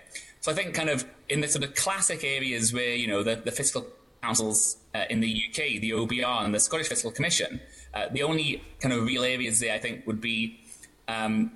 So I think kind of in the sort of classic areas where you know the, the fiscal councils uh, in the UK, the OBR and the Scottish Fiscal Commission, Uh, the only kind of real areas there, I think, would be um,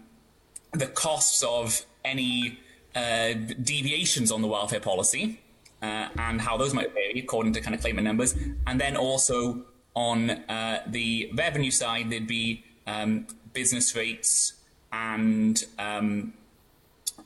the costs of any uh, deviations on the welfare policy uh, and how those might vary according to kind of claimant numbers, and then also on uh, the revenue side, there'd be um, business rates and um,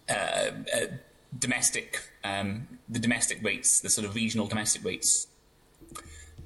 uh, uh, domestic, um, the domestic rates, the sort of regional domestic rates.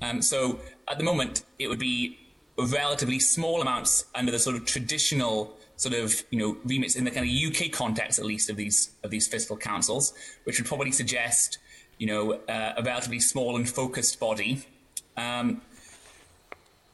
Um, so at the moment, it would be relatively small amounts under the sort of traditional sort of you know remits in the kind of UK context at least of these of these fiscal councils, which would probably suggest you know uh, a relatively small and focused body. Um,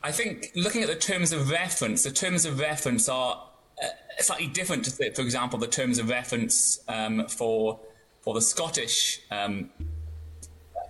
I think looking at the terms of reference, the terms of reference are uh, slightly different to, for example, the terms of reference um, for for the Scottish um,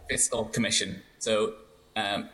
Fiscal Commission. So um,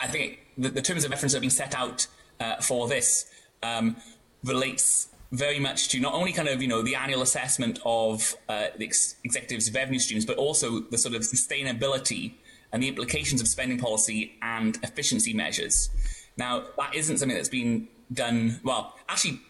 I think the, the, terms of reference that have been set out uh, for this um, relates very much to not only kind of you know the annual assessment of uh, the ex- executive's revenue streams, but also the sort of sustainability and the implications of spending policy and efficiency measures. Now, that isn't something that's been done well. Actually,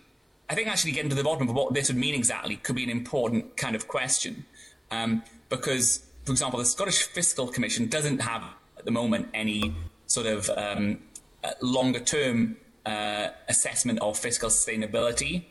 I think actually getting to the bottom of what this would mean exactly could be an important kind of question, um, because, for example, the Scottish Fiscal Commission doesn't have at the moment any sort of um, uh, longer term uh, assessment of fiscal sustainability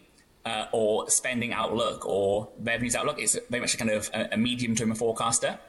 uh, or spending outlook or revenues outlook. It's very much a kind of a, a medium term forecaster.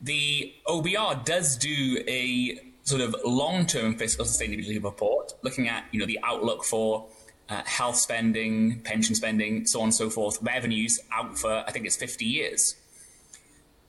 The OBR does do a sort of long term fiscal sustainability report looking at you know the outlook for uh, health spending, pension spending, so on and so forth, revenues out for I think it's 50 years.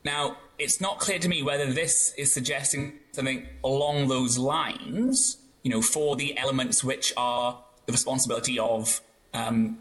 Now, it's not clear to me whether this is suggesting something along those lines you know, for the elements which are the responsibility of um,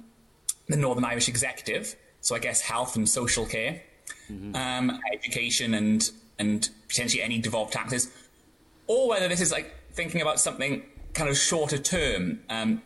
the Northern Irish Executive. So I guess health and social care, mm-hmm. um, education, and and potentially any devolved taxes, or whether this is like thinking about something kind of shorter term, um,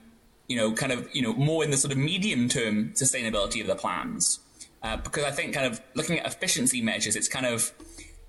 you know, kind of you know more in the sort of medium term sustainability of the plans. Uh, because I think kind of looking at efficiency measures, it's kind of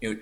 you know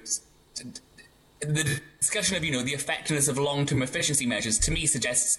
the discussion of you know the effectiveness of long-term efficiency measures to me suggests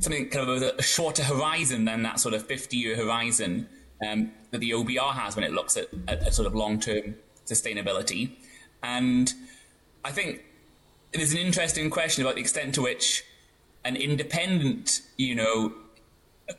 something kind of a, a shorter horizon than that sort of 50-year horizon um, that the OBR has when it looks at, at sort of long-term sustainability. And I think there's an interesting question about the extent to which an independent, you know,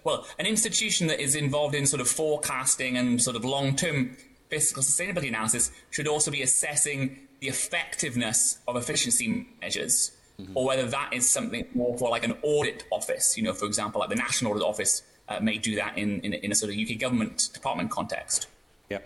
well, an institution that is involved in sort of forecasting and sort of long-term fiscal sustainability analysis should also be assessing the effectiveness of efficiency measures, mm-hmm. or whether that is something more for like an audit office. You know, for example, like the National Audit Office uh, may do that in, in, in a sort of UK government department context. Yeah.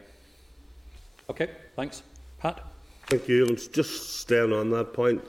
Okay. Thanks, Pat. Thank you. And just staying on that point,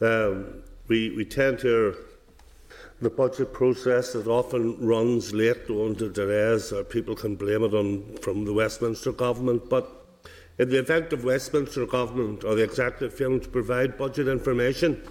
um, we we tend to the budget process that often runs late owing to delays, or people can blame it on from the Westminster government, but in the event of Westminster Government or the Executive failing to provide budget information,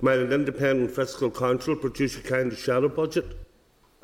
might an independent fiscal council produce a kind of shadow budget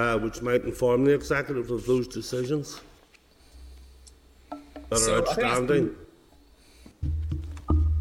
uh, which might inform the Executive of those decisions that so are outstanding?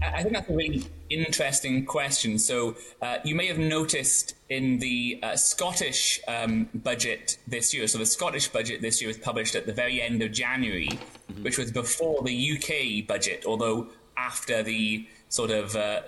I think that's a really interesting question. So, uh, you may have noticed in the uh, Scottish um, budget this year, so the Scottish budget this year was published at the very end of January, mm-hmm. which was before the UK budget, although after the sort of uh,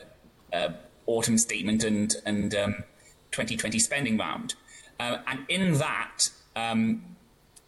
uh autumn statement and, and um, 2020 spending round. Uh, and in that, um,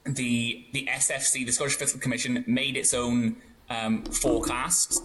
the, the SFC, the Scottish Fiscal Commission, made its own um, forecasts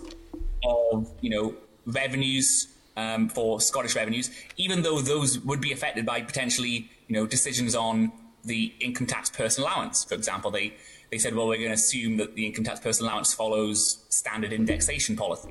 of you know revenues um, for Scottish revenues, even though those would be affected by potentially you know decisions on the income tax personal allowance. For example, they they said, well, we're going to assume that the income tax personal allowance follows standard indexation policy.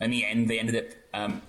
In the end, they ended up um,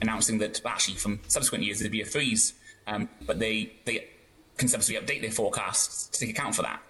announcing that actually from subsequent years there'd be a freeze, um, but they they can subsequently update their forecasts to take account for that.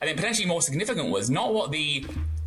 I think potentially more significant was not what the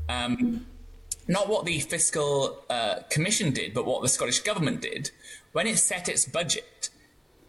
um, not what the fiscal uh, commission did, but what the Scottish government did. When it set its budget,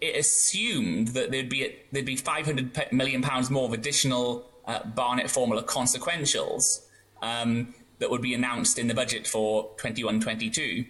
it assumed that there'd be there'd be 500 million pounds more of additional uh, Barnett formula consequentials um, that would be announced in the budget for 21-22.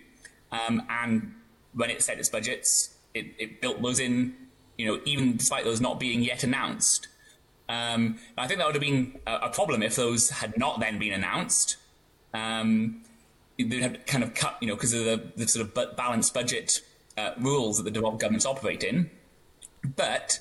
Um, and when it set its budgets, it, it built those in, you know, even despite those not being yet announced. Um, I think that would have been a, a, problem if those had not then been announced. Um, they'd have kind of cut, you know, because of the, the, sort of balanced budget uh, rules that the devolved governments operate in. But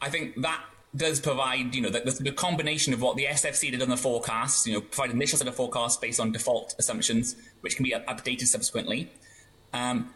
I think that does provide, you know, the, the, combination of what the SFC did on the forecasts, you know, provide initial set of forecasts based on default assumptions, which can be updated subsequently, um,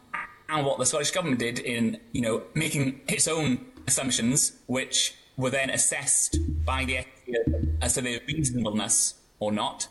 and what the Scottish government did in, you know, making its own assumptions, which were then assessed by the SFC as to their reasonableness or not.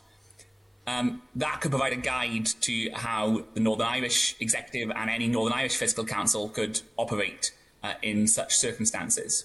Um, that could provide a guide to how the Northern Irish Executive and any Northern Irish Fiscal Council could operate uh, in such circumstances.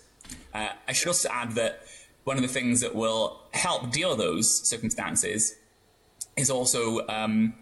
Uh, I should also add that one of the things that will help deal with those circumstances is also um,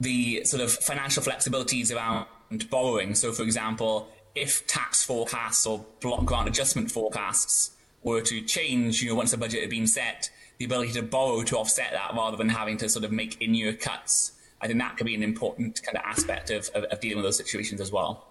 the sort of financial flexibilities around borrowing. So, for example, if tax forecasts or block grant adjustment forecasts were to change, you know, once the budget had been set, the ability to borrow to offset that rather than having to sort of make in-year cuts. I think that could be an important kind of aspect of, of, of dealing with those situations as well.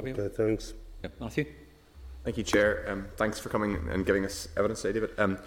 Okay, thanks. Yeah, Matthew. Thank you, Chair. Um, thanks for coming and giving us evidence today, David. Um,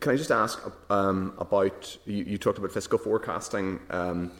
can I just ask um, about you, you, talked about fiscal forecasting. Um,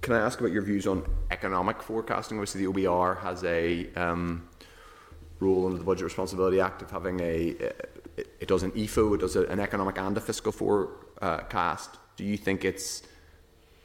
can I ask about your views on economic forecasting? Obviously, the OBR has a um, rule under the Budget Responsibility Act of having a it, it does an EFO, it does a, an economic and a fiscal forecast. Do you think it's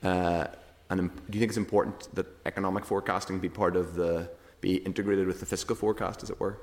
uh, an, do you think it's important that economic forecasting be part of the be integrated with the fiscal forecast, as it were?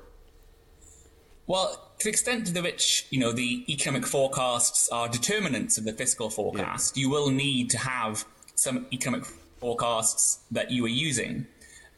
Well, to the extent to which you know the economic forecasts are determinants of the fiscal forecast, yeah. you will need to have some economic forecasts that you are using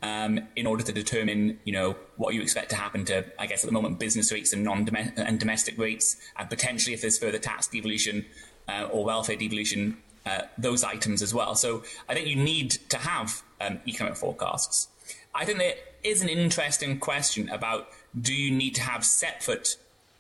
um, in order to determine, you know, what you expect to happen to, I guess, at the moment, business rates and non and domestic rates, and potentially if there's further tax devolution uh, or welfare devolution, uh, those items as well. So I think you need to have um, economic forecasts. I think there is an interesting question about do you need to have separate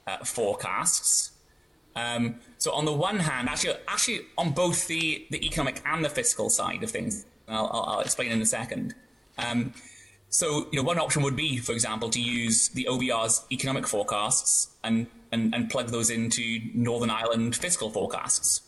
uh, forecasts? Um, so on the one hand, actually, actually on both the, the economic and the fiscal side of things, I'll, I'll, I'll explain in a second. Um, so, you know, one option would be, for example, to use the OBR's economic forecasts and, and, and plug those into Northern Ireland fiscal forecasts.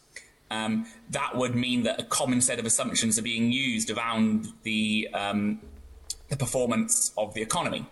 Um, that would mean that a common set of assumptions are being used around the um, the performance of the economy.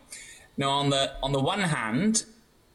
Now, on the on the one hand,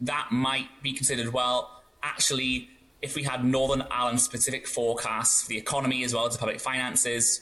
that might be considered well. Actually, if we had Northern Ireland specific forecasts for the economy as well as the public finances,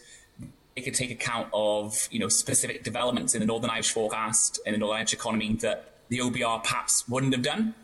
it could take account of you know specific developments in the Northern Irish forecast and the Northern Irish economy that the OBR perhaps wouldn't have done.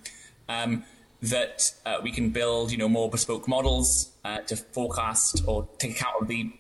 Um, that uh, we can build you know more bespoke models uh, to forecast or take account of the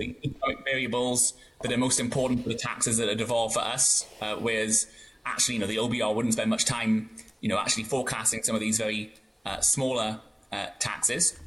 economic variables that are most important for the taxes that are devolved for us. Uh, whereas actually, you know, the OBR wouldn't spend much time, you know, actually forecasting some of these very uh, smaller uh, taxes.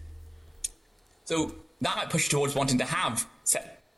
So that might push towards wanting to have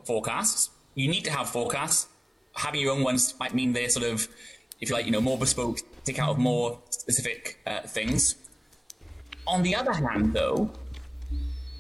forecasts. You need to have forecasts. Having your own ones might mean they're sort of, if you like, you know, more bespoke, take out of more specific uh, things. On the other hand, though,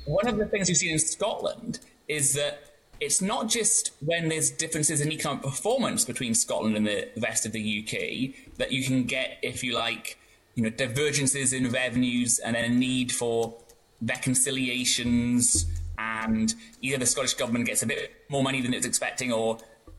one of the things you see in Scotland is that it's not just when there's differences in economic performance between Scotland and the rest of the UK that you can get, if you like, you know, divergences in revenues and then a need for reconciliations and either the Scottish government gets a bit more money than it's expecting or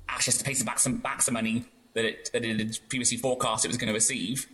actually has to pay some back some back some money that it that it had previously forecast it was going to receive.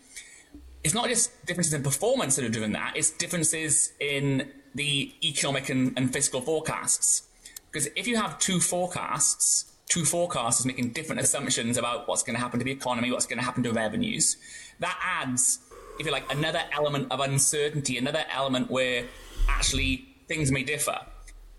It's not just differences in performance that have driven that, it's differences in the economic and, and fiscal forecasts. Because if you have two forecasts, two forecasters making different assumptions about what's going to happen to the economy, what's going to happen to revenues, that adds, if you like, another element of uncertainty, another element where actually things may differ.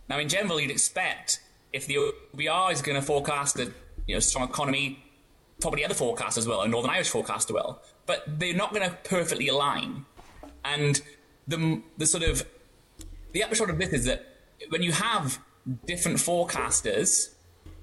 Now, in general, you'd expect if the OBR is going to forecast a you know, strong economy, probably other forecasters will, a Northern Irish forecaster will, but they're not going to perfectly align. And the, the sort of the upshot of this is that when you have different forecasters,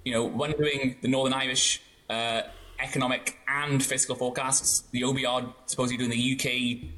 you know, one doing the Northern Irish uh, economic and fiscal forecasts, the OBR supposedly doing the UK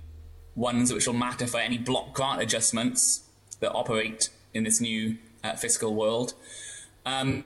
ones which will matter for any block grant adjustments that operate in this new uh, fiscal world. Um,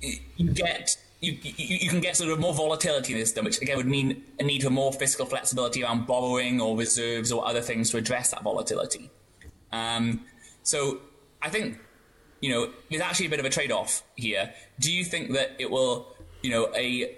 you get you, you, you, can get sort of more volatility in the system, which again would mean a need for more fiscal flexibility around borrowing or reserves or other things to address that volatility. Um, so I think you know there's actually a bit of a trade-off here. Do you think that it will, you know, a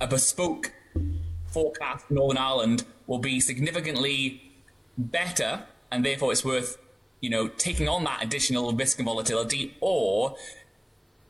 a bespoke forecast for Northern Ireland will be significantly better, and therefore it's worth you know taking on that additional risk and volatility, or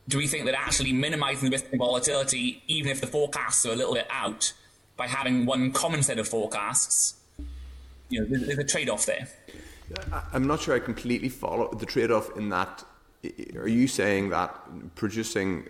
do we think that actually minimizing the risk and volatility, even if the forecasts are a little bit out, by having one common set of forecasts, you know, there's, there's a trade-off there. I'm not sure I completely follow the trade-off in that. Are you saying that producing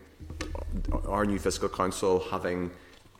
our new fiscal council having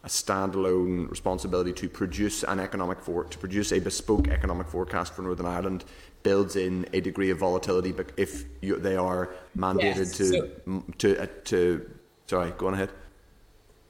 a standalone responsibility to produce an economic for to produce a bespoke economic forecast for Northern Ireland builds in a degree of volatility, but if you, they are mandated yes, to so, to uh, to sorry, go on ahead.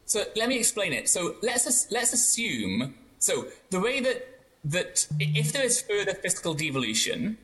So let me explain it. So let's let's assume so the way that that if there is further fiscal devolution,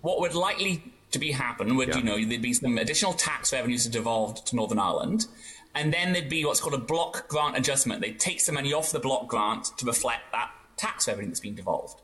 what would likely to be happen would yeah. you know there'd be some additional tax revenues devolved to Northern Ireland, and then there'd be what's called a block grant adjustment. They'd take some money off the block grant to reflect that tax revenue that's been devolved.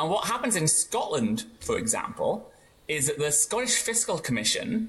And what happens in Scotland, for example, is that the Scottish Fiscal Commission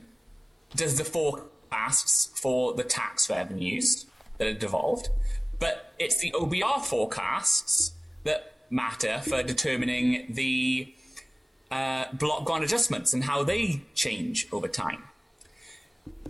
does the forecasts for the tax revenues that are devolved, but it's the OBR forecasts that matter for determining the uh, block grant adjustments and how they change over time.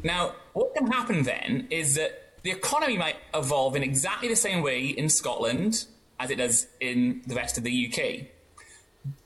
Now, what can happen then is that the economy might evolve in exactly the same way in Scotland as it does in the rest of the UK.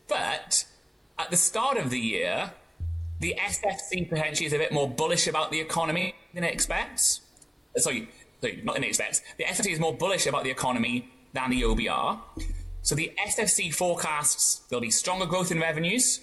But at the start of the year, the SFC potentially is a bit more bullish about the economy than it expects. Uh, sorry, sorry not than it expects. The SFC is more bullish about the economy than the OBR. So the SFC forecasts there'll be stronger growth in revenues.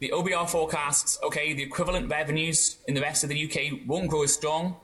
The OBR forecasts, okay, the equivalent revenues in the rest of the UK won't grow as strong,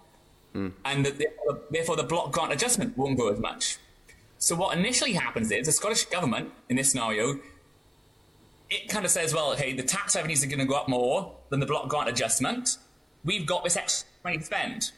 mm. and the, therefore the block grant adjustment won't grow as much. So what initially happens is the Scottish government, in this scenario, it kind of says, well, hey, the tax revenues are going to go up more than the block grant adjustment. We've got this extra money to spend.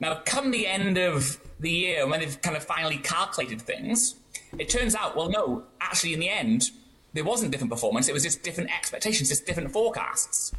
Now, come the end of the year, when they've kind of finally calculated things, it turns out, well, no, actually, in the end, there wasn't different performance. It was just different expectations, just different forecasts.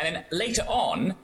And then later on,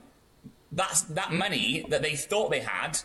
that's that money that they thought they had.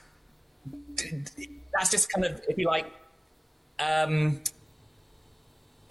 That's just kind of, if you like, um,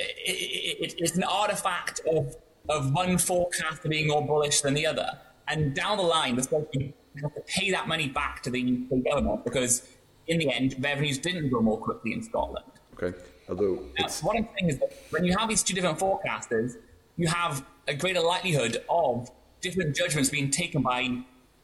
it, it, it's an artifact of, of one forecaster being more bullish than the other. And down the line, the Scottish have to pay that money back to the, the government because, in the end, revenues didn't grow more quickly in Scotland. Okay. Although now, what I'm saying is that when you have these two different forecasters, you have a greater likelihood of different judgments being taken by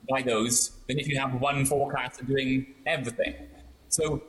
by those than if you have one forecaster doing everything. So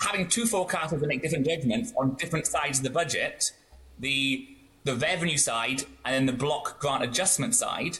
having two forecasters that make different judgments on different sides of the budget, the the revenue side and then the block grant adjustment side,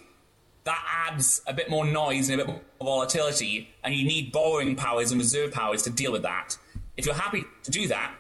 that adds a bit more noise and a bit more volatility, and you need borrowing powers and reserve powers to deal with that. If you're happy to do that,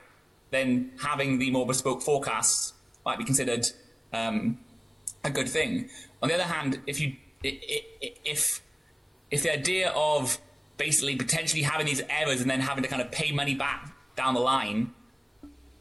then having the more bespoke forecasts might be considered um, a good thing. On the other hand, if you if if the idea of basically potentially having these errors and then having to kind of pay money back down the line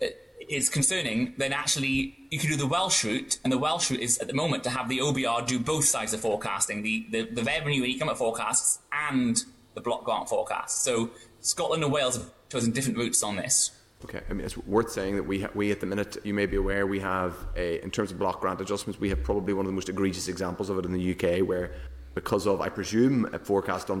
uh, is concerning, then actually you can do the Welsh route, and the Welsh route is at the moment to have the OBR do both sides of forecasting, the, the, the revenue and economic forecasts and the block grant forecasts. So Scotland and Wales have chosen different routes on this. Okay, I mean, it's worth saying that we, ha- we at the minute, you may be aware, we have, a, in terms of block grant adjustments, we have probably one of the most egregious examples of it in the UK, where because of, I presume, a forecast done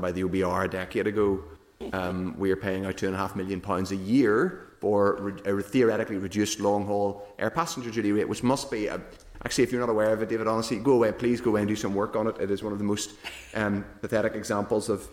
by the OBR a decade ago, um, we are paying out two and a half million pounds a year for a theoretically reduced long haul air passenger duty rate, which must be a, actually, if you're not aware of it, David, honestly, go away, please go away and do some work on it. It is one of the most um, pathetic examples of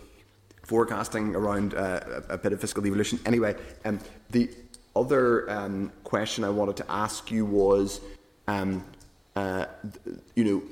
forecasting around uh, a, a bit of fiscal devolution. Anyway, um, the other um, question I wanted to ask you was, um, uh, you know,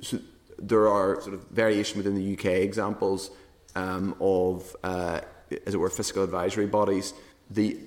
so there are sort of variation within the UK examples um, of, uh, as it were, fiscal advisory bodies. The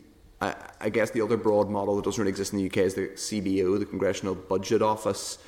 I, I guess the other broad model that doesn't really exist in the UK is the CBO, the Congressional Budget Office,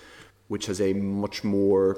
which has a much more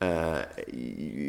uh,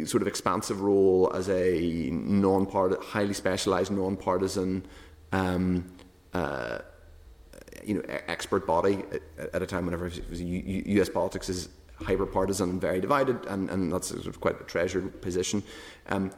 sort of expansive role as a non-part, highly specialised, non-partisan, um, uh, you know, expert body at, at a time whenever U.S. politics is hyper partisan and very divided, and, and that's sort of quite a treasured position. Um,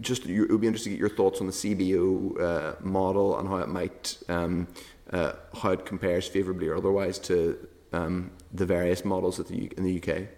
just it would be interesting to get your thoughts on the CBO uh, model and how it might um, uh, how it compares favourably or otherwise to um, the various models the, in the UK.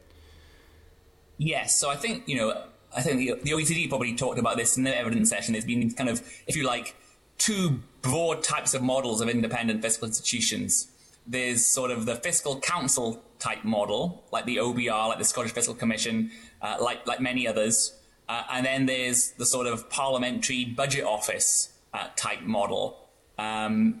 Yes, so I think you know I think the, the OECD probably talked about this in their evidence session. There's been kind of, if you like, two broad types of models of independent fiscal institutions. There's sort of the fiscal council type model, like the OBR, like the Scottish Fiscal Commission, uh, like like many others, uh, and then there's the sort of parliamentary budget office uh, type model, um,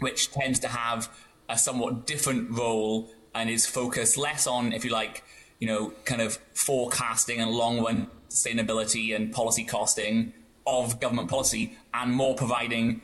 which tends to have a somewhat different role and is focused less on, if you like, you know, kind of forecasting and long run sustainability and policy costing of government policy, and more providing,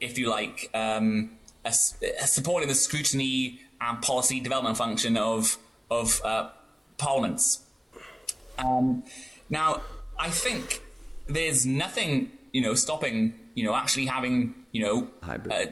if you like, um, a, a supporting the scrutiny and policy development function of of uh, parliaments. Um, now, I think there's nothing, you know, stopping, you know, actually having, you know, hybrid, uh,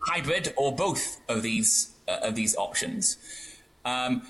hybrid or both of these uh, of these options. Um,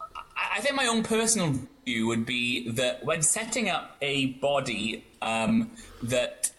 I, I think my own personal view would be that when setting up a body um, that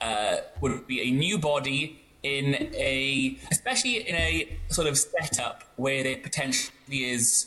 uh, would be a new body in a, especially in a sort of setup where there potentially is,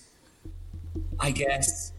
I guess,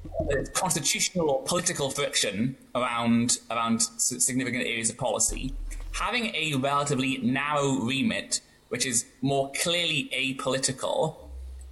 constitutional or political friction around around significant areas of policy, having a relatively narrow remit, which is more clearly apolitical,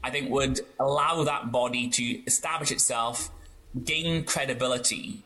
I think would allow that body to establish itself, gain credibility,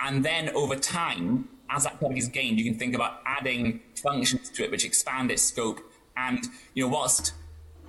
and then over time, as that credibility is gained, you can think about adding functions to it which expand its scope, and you know, whilst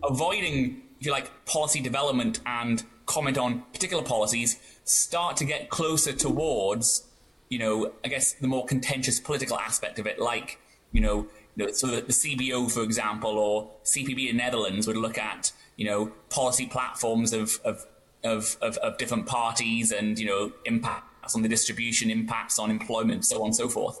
avoiding, if you like, policy development and comment on particular policies start to get closer towards, you know, I guess the more contentious political aspect of it, like, you know, you know so the, the CBO, for example, or CPB in Netherlands would look at, you know, policy platforms of, of, of, of, of different parties and, you know, impacts on the distribution, impacts on employment, so on and so forth.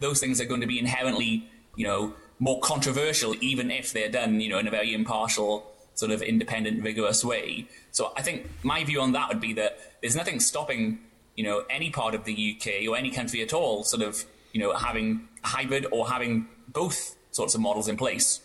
Those things are going to be inherently, you know, more controversial, even if they're done, you know, in a very impartial sort of independent, vigorous way. So I think my view on that would be that there's nothing stopping, you know, any part of the UK or any country at all sort of, you know, having hybrid or having both sorts of models in place.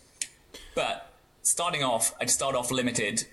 But starting off, I'd start off limited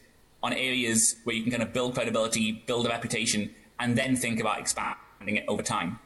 on areas where you can kind of build credibility, build a reputation, and then think about expanding it over time.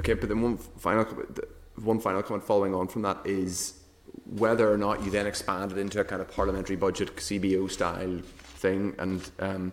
Okay, but then one final one final comment following on from that is whether or not you then expand it into a kind of parliamentary budget CBO style thing, and um,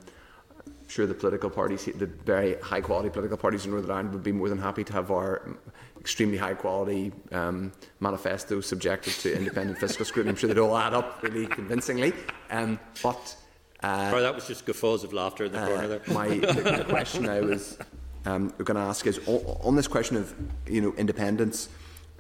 I'm sure the political parties, the very high quality political parties in Northern Ireland, would be more than happy to have our extremely high quality um, manifestos subjected to independent fiscal scrutiny. I'm sure they'd all add up really convincingly. Um, but uh, Sorry, that was just guffaws of laughter in the uh, corner there. My, the, the question I was um, are going to ask is on, this question of you know independence.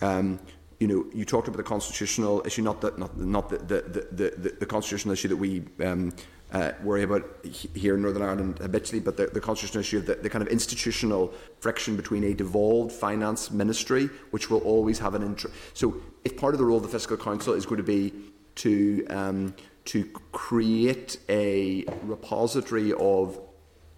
Um, you know, you talked about the constitutional issue, not the not, not the, the, the, the constitutional issue that we um, uh, worry about here in Northern Ireland habitually, but the, the constitutional issue of the, the kind of institutional friction between a devolved finance ministry, which will always have an interest. So, if part of the role of the fiscal council is going to be to um, to create a repository of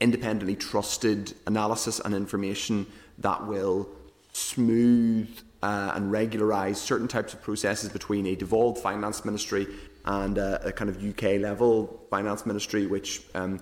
independently trusted analysis and information that will smooth uh, and regularise certain types of processes between a devolved finance ministry and a kind of UK level finance ministry, which um,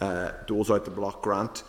uh, doles out the block grant.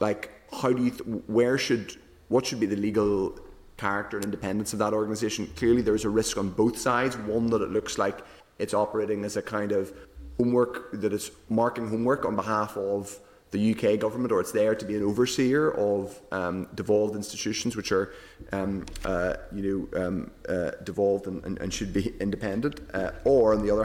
Like, how do you, th- where should, what should be the legal character and independence of that organisation? Clearly, there's a risk on both sides. One that it looks like it's operating as a kind of homework that is marking homework on behalf of the UK government, or it's there to be an overseer of um, devolved institutions which are, um, uh, you know, um, uh, devolved and, and, and, should be independent, uh, or on the other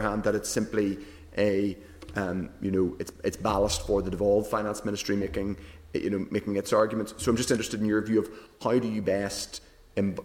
hand, that it's simply a, um, you know, it's it's ballast for the devolved finance ministry making, you know, making its arguments. So I'm just interested in your view of how do you best,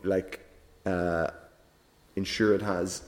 like, uh, ensure it has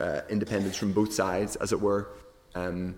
uh, independence from both sides, as it were, um,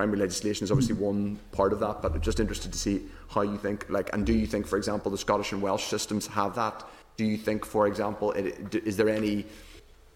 primary legislation is obviously one part of that, but just interested to see how you think, like, and do you think, for example, the Scottish and Welsh systems have that? Do you think, for example, it, is there any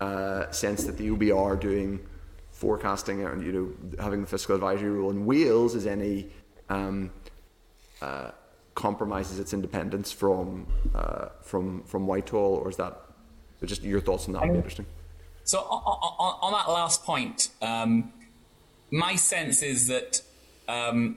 uh, sense that the OBR doing forecasting and you know having the fiscal advisory rule in Wales is any um, uh, compromises its independence from uh, from from Whitehall, or is that just your thoughts on that would be interesting? So on, on, on that last point, um, my sense is that um,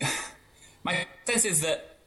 my sense is that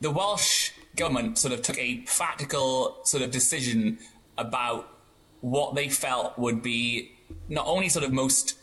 the Welsh government sort of took a practical sort of decision about what they felt would be not only sort of most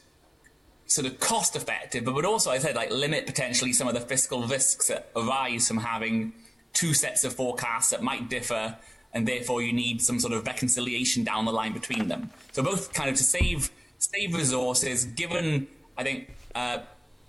sort of cost effective, but would also, I said, like limit potentially some of the fiscal risks that arise from having two sets of forecasts that might differ, and therefore you need some sort of reconciliation down the line between them. So both kind of to save save resources, given I think uh,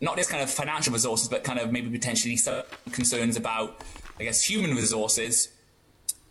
not just kind of financial resources, but kind of maybe potentially some concerns about I guess human resources.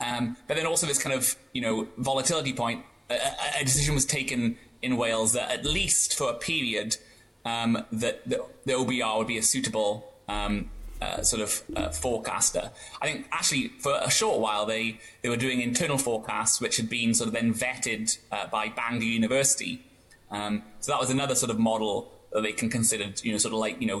Um, but then also this kind of you know volatility point. A, a decision was taken in Wales that at least for a period um, that the, the, OBR would be a suitable um, uh, sort of uh, forecaster. I think actually for a short while they, they were doing internal forecasts which had been sort of then vetted uh, by Bangor University. Um, so that was another sort of model that they can consider, you know, sort of like you know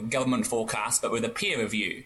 government forecasts but with a peer review.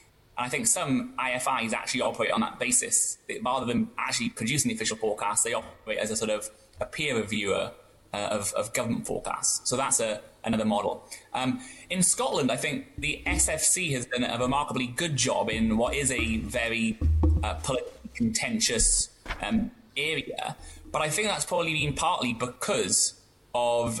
And I think some IFIs actually operate on that basis. Rather than actually producing the official forecast, they operate as a sort of a peer reviewer uh, of, of, government forecasts. So that's a, another model. Um, in Scotland, I think the SFC has done a remarkably good job in what is a very uh, politically contentious um, area. But I think that's probably been partly because of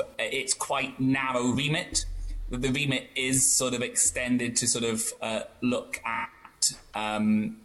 its quite narrow remit. The remit is sort of extended to sort of uh, look at um,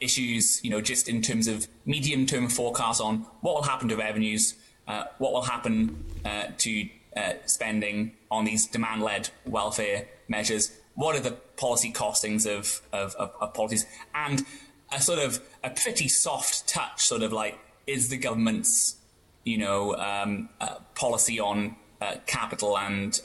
issues, you know, just in terms of medium term forecasts on what will happen to revenues, uh, what will happen uh, to uh, spending on these demand led welfare measures, what are the policy costings of, of, of, of, policies, and a sort of a pretty soft touch, sort of like, is the government's, you know, um, uh, policy on uh, capital and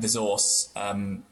resource um,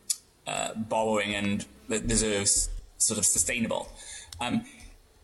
borrowing and reserves sort of sustainable? Um,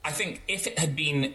I think if it had been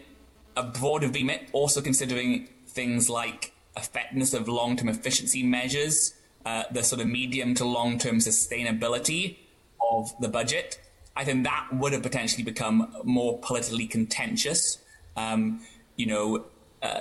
a broader remit, also considering things like effectiveness of long term efficiency measures, uh, the sort of medium to long term sustainability of the budget, I think that would have potentially become more politically contentious. Um, you know, uh,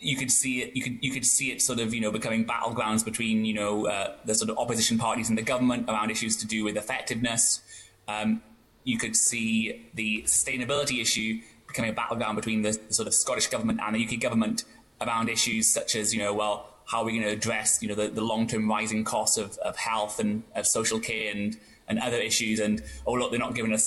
you could see it. You could you could see it sort of you know becoming battlegrounds between you know uh, the sort of opposition parties and the government around issues to do with effectiveness. Um, you could see the sustainability issue becoming a battleground between the, the sort of Scottish government and the UK government around issues such as, you know, well, how are we going to address, you know, the, the long-term rising costs of, of health and of social care and, and other issues and, oh, look, they're not giving us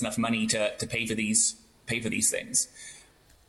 enough money to, to pay for these pay for these things.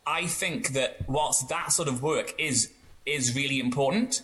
I think that whilst that sort of work is is really important,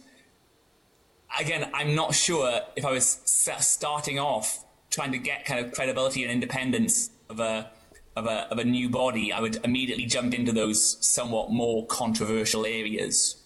again, I'm not sure if I was starting off trying to get kind of credibility and independence of a of a, of a new body, I would immediately jump into those somewhat more controversial areas.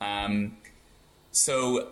Um, so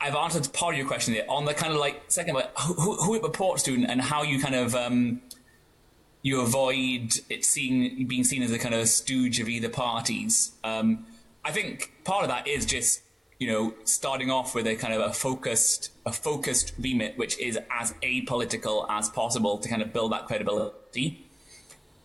I've answered part of your question there on the kind of like second, like who, who it reports to and, how you kind of um, you avoid it seeing being seen as a kind of stooge of either parties. Um, I think part of that is just you know starting off with a kind of a focused a focused remit, which is as apolitical as possible to kind of build that credibility.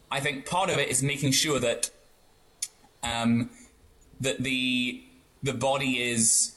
I think part of it is making sure that um, that the the body is.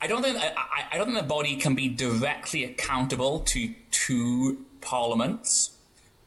I don't think I, I don't think the body can be directly accountable to two parliaments,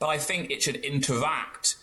but I think it should interact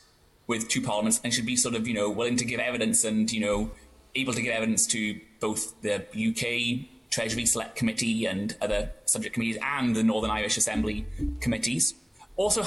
with two parliaments and should be sort of you know willing to give evidence and you know able to give evidence to both the UK Treasury Select Committee and other subject committees and the Northern Irish Assembly committees. Also,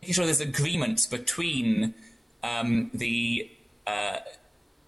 making sure there's agreements between um, the, uh,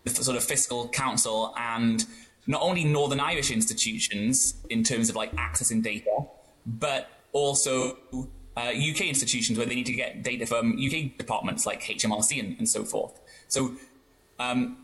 the sort of fiscal council and not only Northern Irish institutions in terms of like accessing data, but also uh, UK institutions where they need to get data from UK departments like HMRC and, and so forth. So um,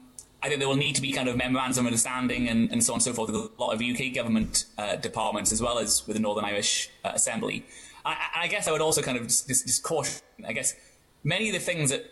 I think there will need to be kind of memorandums of understanding and, and so on and so forth with a lot of UK government uh, departments as well as with the Northern Irish uh, Assembly. I, I, guess I would also kind of just, just, just caution, I guess, many of the things that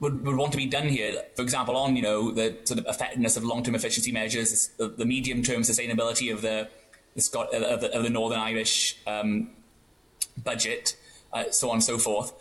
would, would want to be done here, for example, on, you know, the sort of effectiveness of long-term efficiency measures, the, the medium-term sustainability of the, the, Scot- of the, of the Northern Irish um, budget, uh, so on and so forth.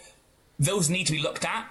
Those need to be looked at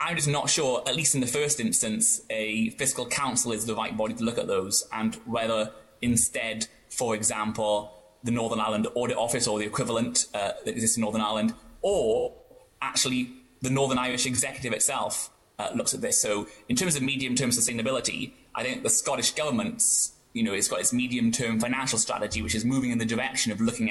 I'm just not sure, at least in the first instance, a fiscal council is the right body to look at those and whether instead, for example, the Northern Ireland Audit Office or the equivalent uh, that exists in Northern Ireland, or actually the Northern Irish Executive itself uh, looks at this. So, in terms of medium-term sustainability, I think the Scottish government's, you know, it's got its medium-term financial strategy, which is moving in the direction of looking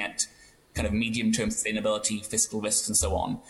at kind of medium-term sustainability, fiscal risks, and so on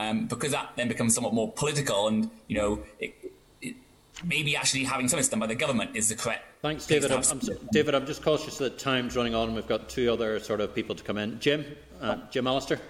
um, because that then becomes somewhat more political and, you know, it, it, maybe actually having something done by the government is the correct. Thanks, David. I'm, I'm, David, I'm just cautious that time's running on and we've got two other sort of people to come in. Jim, uh, Jim Allister.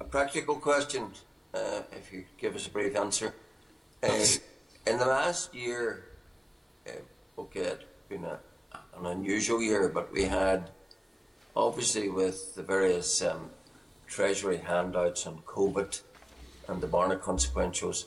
A practical question, uh, if you give us a brief answer. Uh, in the last year, uh, okay, it's been a, an unusual year, but we had, obviously, with the various um, Treasury handouts on COVID and the Barnett consequentials,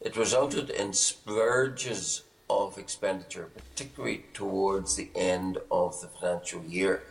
it resulted in splurges of expenditure, particularly towards the end of the financial year,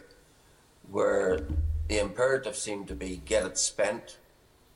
where the imperative seemed to be get it spent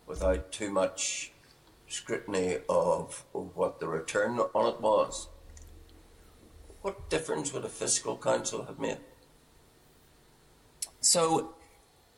without too much scrutiny of, of what the return on it was. What difference would a fiscal council have made? So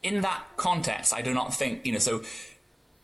in that context, I do not think, you know, so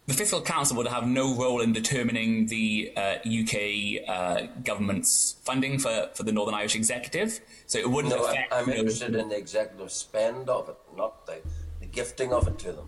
the Fiscal Council would have no role in determining the uh, UK uh, government's funding for, for the Northern Irish Executive. So it wouldn't no, affect. I'm, I'm interested in the executive spend of it, not the, the gifting of it to them.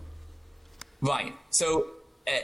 Right. So, uh,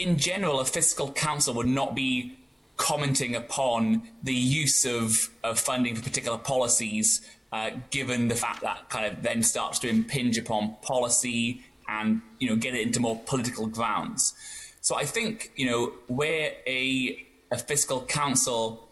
in general, a Fiscal Council would not be commenting upon the use of, of funding for particular policies uh, given the fact that kind of then starts to impinge upon policy and you know get it into more political grounds. So I think you know where a a fiscal council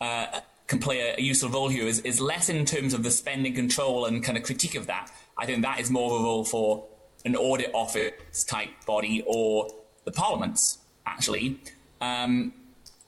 uh, can play a, a, useful role here is, is less in terms of the spending control and kind of critique of that. I think that is more of a role for an audit office type body or the parliaments actually. Um,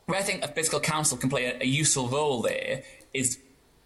where I think a fiscal council can play a, a useful role there is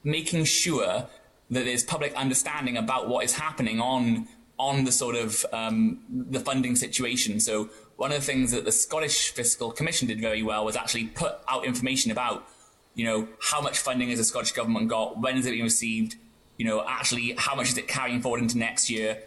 making sure that there's public understanding about what is happening on on the sort of um, the funding situation. So one of the things that the Scottish Fiscal Commission did very well was actually put out information about, you know, how much funding has the Scottish government got, when is it being received, you know, actually how much is it carrying forward into next year,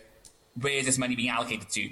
where is this money being allocated to.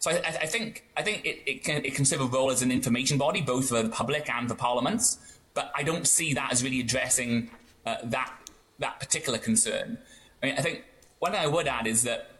So I, I think I think it, it can it can serve a role as an information body, both for the public and for parliaments. But I don't see that as really addressing uh, that that particular concern. I mean, I think one thing I would add is that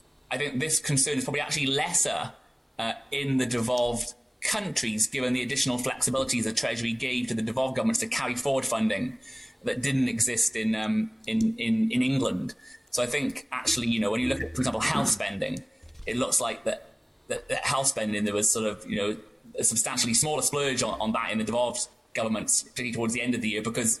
I think this concern is probably actually lesser uh, in the devolved countries, given the additional flexibilities the Treasury gave to the devolved governments to carry forward funding that didn't exist in um, in, in in England. So I think actually, you know, when you look at, for example, health spending, it looks like that that, that health spending there was sort of you know a substantially smaller splurge on, on that in the devolved governments, particularly towards the end of the year, because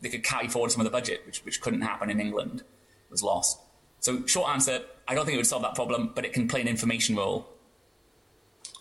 they could carry forward some of the budget, which, which couldn't happen in England. It was lost. So, short answer, I don't think it would solve that problem, but it can play an information role.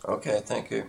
Okay, thank you.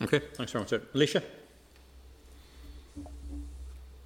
Okay, thanks very much. Maolíosa?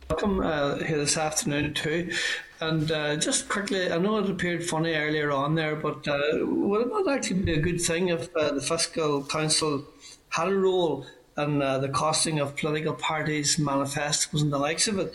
Welcome uh, here this afternoon too, and uh, just quickly, I know it appeared funny earlier on there, but uh, would it not actually be a good thing if uh, the fiscal council had a role in uh, the costing of political parties' manifestos and the likes of it?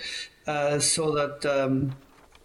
Uh, so that um,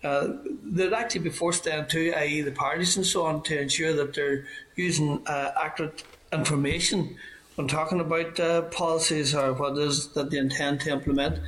uh, they'd actually be forced then to, i.e., the parties and so on, to ensure that they're using uh, accurate information when talking about uh, policies or what is that they intend to implement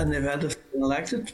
in the event of being elected.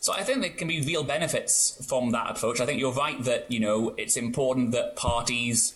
So I think there can be real benefits from that approach. I think you're right that you know it's important that parties,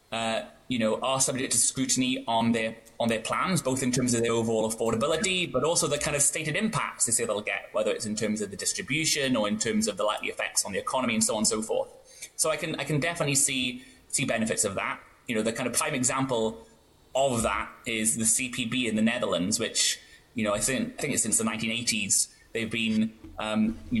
uh, you know, are subject to scrutiny on their on their plans, both in terms of their overall affordability, but also the kind of stated impacts they say they'll get, whether it's in terms of the distribution or in terms of the likely effects on the economy and so on and so forth. So I can I can definitely see see benefits of that. You know, the kind of prime example of that is the CPB in the Netherlands, which you know I think I think it's since the 1980s they've been um, you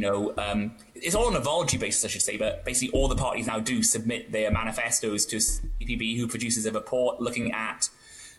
know um, it's all on a voluntary basis, I should say, but basically all the parties now do submit their manifestos to CPB, who produces a report looking at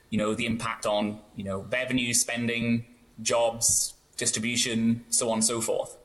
you know the impact on you know revenue, spending, jobs, distribution, so on and so forth.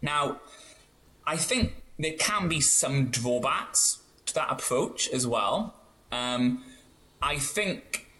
Now, I think there can be some drawbacks to that approach as well. Um, I think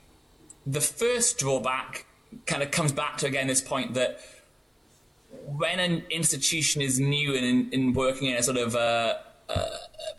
the first drawback kind of comes back to again this point that when an institution is new and in, in working in a sort of uh, uh,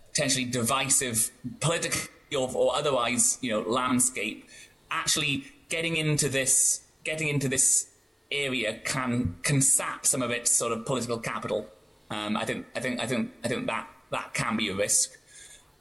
potentially divisive political or otherwise, you know, landscape, actually getting into this, getting into this area can can sap some of its sort of political capital. Um, I think, I think, I think, I think that that can be a risk.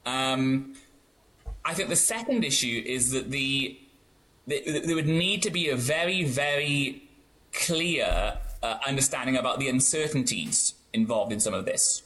Um, I think the second issue is that the, the there would need to be a very, very clear uh, understanding about the uncertainties involved in some of this.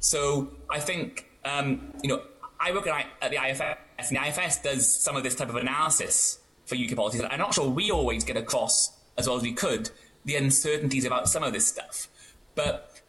So I think um, you know I work at, at the IFS, and the IFS does some of this type of analysis for UK policies. I'm not sure we always get across as well as we could the uncertainties about some of this stuff, but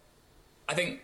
I think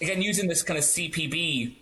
again using this kind of CPB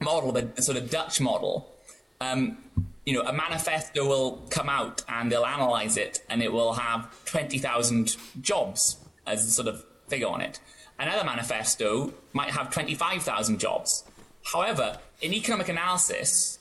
model, the, the sort of Dutch model. Um, you know, a manifesto will come out and they'll analyze it and it will have 20,000 jobs as a sort of figure on it. Another manifesto might have 25,000 jobs. However, in economic analysis,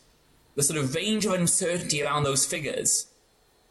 the sort of range of uncertainty around those figures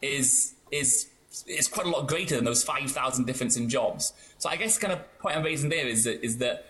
is is is quite a lot greater than those 5,000 difference in jobs. So I guess kind of point I'm raising there is that, is that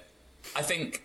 I think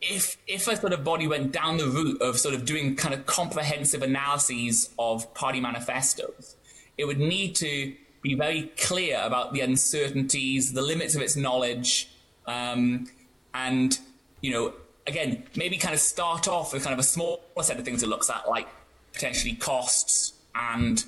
if if a sort of body went down the route of sort of doing kind of comprehensive analyses of party manifestos, it would need to be very clear about the uncertainties, the limits of its knowledge, um, and you know, again, maybe kind of start off with kind of a smaller set of things it looks at, like potentially costs and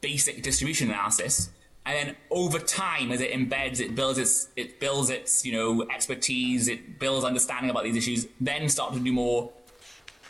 basic distribution analysis, and then over time as it embeds it builds its it builds its you know expertise it builds understanding about these issues then start to do more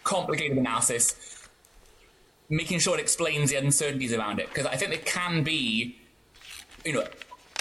complicated analysis making sure it explains the uncertainties around it. Because i think there can be you know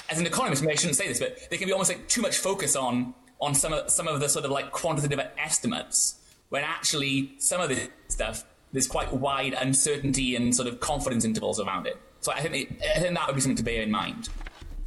as an economist maybe i shouldn't say this but there can be almost like too much focus on on some of some of the sort of like quantitative estimates when actually some of this stuff there's quite wide uncertainty and sort of confidence intervals around it so I think, I think that would be something to bear in mind.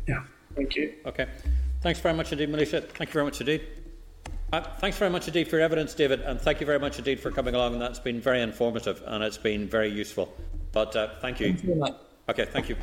Yeah, thank you. Okay. Thanks very much indeed, Maolíosa. Thank you very much indeed. Uh, thanks very much indeed for your evidence, David, and thank you very much indeed for coming along. And that's been very informative and it's been very useful. But uh, thank you. Thank you very much. Okay, thank you.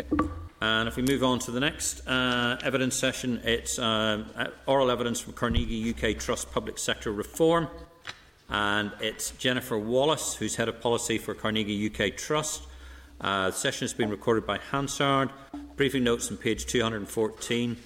Okay. And if we move on to the next uh, evidence session, it's uh, oral evidence from Carnegie UK Trust Public Sector Reform and it's Jennifer Wallace, who's Head of Policy for Carnegie UK Trust. Uh, the session has been recorded by Hansard. Briefing notes on page 214.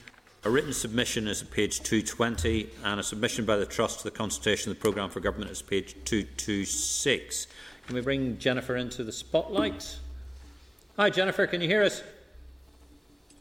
A written submission is at page 220, and a submission by the Trust to the consultation of the Programme for Government is page 226. Can we bring Jennifer into the spotlight? Hi, Jennifer, can you hear us?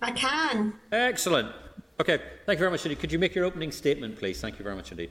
I can. Excellent. Okay, thank you very much indeed. Could you make your opening statement, please? Thank you very much indeed.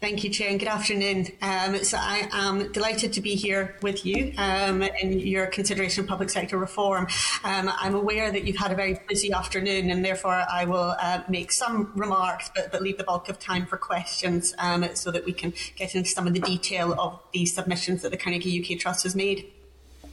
Thank you, Chair, and good afternoon. Um, so I am delighted to be here with you um, in your consideration of public sector reform. Um, I'm aware that you've had a very busy afternoon, and therefore I will uh, make some remarks, but, but, leave the bulk of time for questions um, so that we can get into some of the detail of the submissions that the Carnegie UK Trust has made.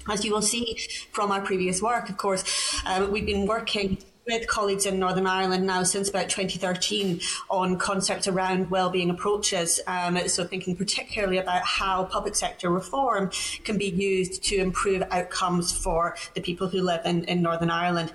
As you will see from our previous work, of course, uh, we've been working with colleagues in Northern Ireland now since about 2013 on concepts around wellbeing approaches. Um, so thinking particularly about how public sector reform can be used to improve outcomes for the people who live in, in Northern Ireland.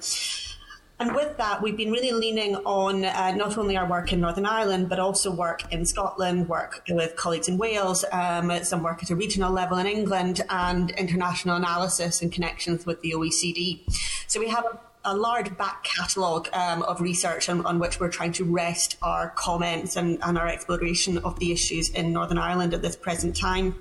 And with that, we've been really leaning on uh, not only our work in Northern Ireland, but also work in Scotland, work with colleagues in Wales, um, some work at a regional level in England, and international analysis and connections with the OECD. So we have a a large back catalogue um, of research on, on, which we're trying to rest our comments and, and, our exploration of the issues in Northern Ireland at this present time.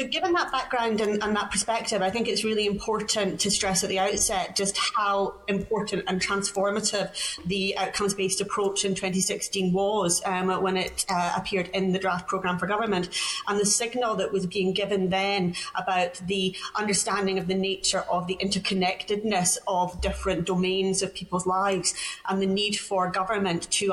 So, given that background and, and, that perspective, I think it's really important to stress at the outset just how important and transformative the outcomes based approach in 2016 was um, when it uh, appeared in the draft programme for government, and the signal that was being given then about the understanding of the nature of the interconnectedness of different domains of people's lives and the need for government to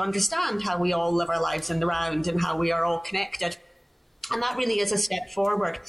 understand how we all live our lives in the round and how we are all connected. And that really is a step forward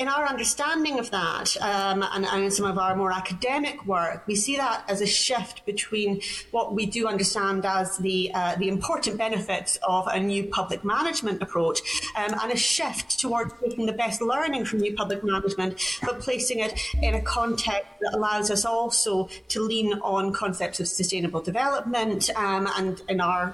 in our understanding of that um, and, and, in some of our more academic work, we see that as a shift between what we do understand as the uh, the important benefits of a new public management approach um, and a shift towards taking the best learning from new public management, but placing it in a context that allows us also to lean on concepts of sustainable development um, and, in our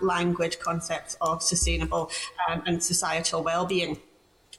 language, concepts of sustainable um, and societal well-being.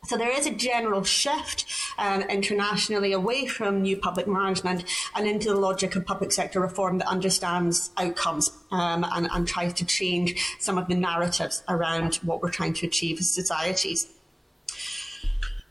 So there is a general shift um, internationally away from new public management and into the logic of public sector reform that understands outcomes um, and, and tries to change some of the narratives around what we're trying to achieve as societies.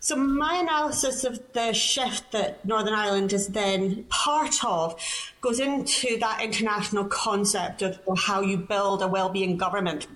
So my analysis of the shift that Northern Ireland is then part of goes into that international concept of how you build a well-being government.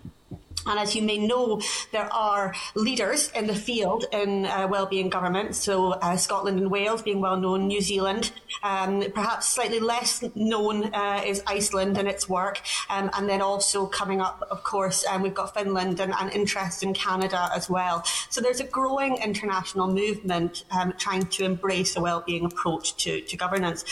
And as you may know, there are leaders in the field in uh, wellbeing government. So uh, Scotland and Wales being well known, New Zealand, um, perhaps slightly less known uh, is Iceland and its work. Um, and then also coming up, of course, um, we've got Finland and, and, interest in Canada as well. So there's a growing international movement um, trying to embrace a wellbeing approach to, to governance.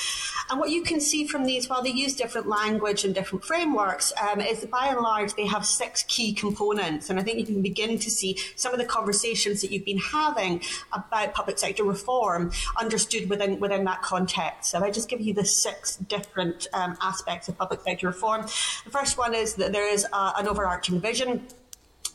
And what you can see from these, while they use different language and different frameworks, um, is that by and large they have six key components components. And I think you can begin to see some of the conversations that you've been having about public sector reform understood within within that context. So I just give you the six different um, aspects of public sector reform. The first one is that there is a, an overarching vision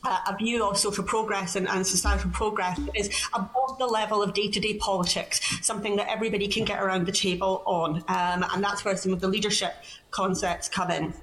uh, a view of social progress and, and, societal progress is above the level of day-to-day politics, something that everybody can get around the table on. Um, and that's where some of the leadership concepts come in.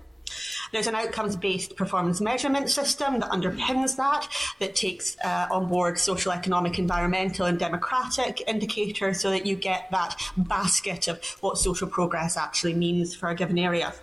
There's an outcomes based performance measurement system that underpins that, that takes uh, on board social, economic, environmental, and democratic indicators so that you get that basket of what social progress actually means for a given area.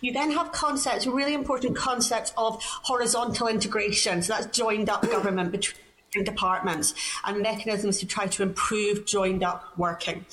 You then have concepts, really important concepts of horizontal integration. So that's joined up government between departments and mechanisms to try to improve joined up working.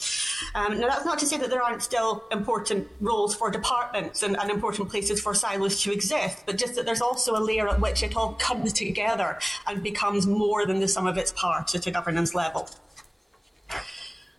Um, now, that's not to say that there aren't still important roles for departments and, and, important places for silos to exist, but just that there's also a layer at which it all comes together and becomes more than the sum of its parts at a governance level.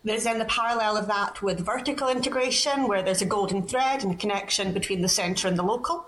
There's then the parallel of that with vertical integration, where there's a golden thread and a connection between the centre and the local,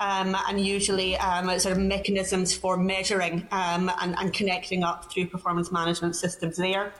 um, and usually um, sort of mechanisms for measuring um, and, and connecting up through performance management systems there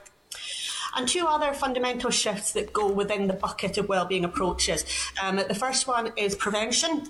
and two other fundamental shifts that go within the bucket of wellbeing approaches. Um, the first one is prevention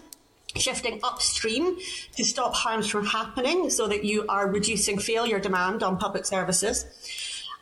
shifting upstream to stop harms from happening so that you are reducing failure demand on public services.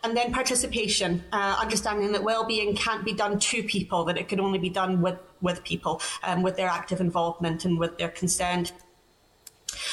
And then participation, uh, understanding that well-being can't be done to people, that it can only be done with, with people, um, with their active involvement and with their consent.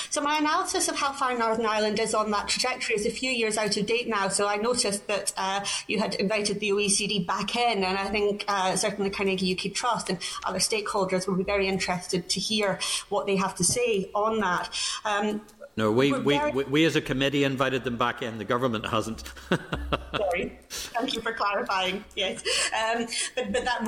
So my analysis of how far Northern Ireland is on that trajectory is a few years out of date now. So I noticed that uh, you had invited the OECD back in, and I think uh, certainly Carnegie UK Trust and other stakeholders will be very interested to hear what they have to say on that. Um, no, we, we, we, we, as a committee invited them back in. The government hasn't. Sorry. Thank you for clarifying. Yes. Um, but, but that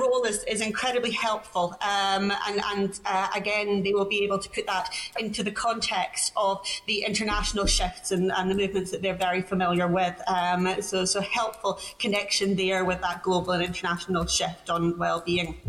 role is, is incredibly helpful. Um, and and uh, again, they will be able to put that into the context of the international shifts and, and the movements that they're very familiar with. Um, so, so helpful connection there with that global and international shift on well-being.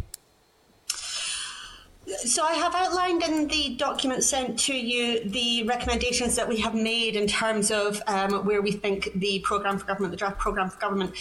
So I have outlined in the document sent to you the recommendations that we have made in terms of um, where we think the programme for government, the draft programme for government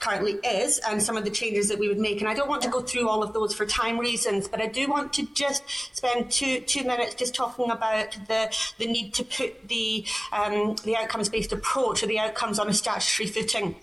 currently is and some of the changes that we would make. And I don't want to go through all of those for time reasons, but I do want to just spend two two minutes just talking about the the need to put the um, the outcomes based approach or the outcomes on a statutory footing.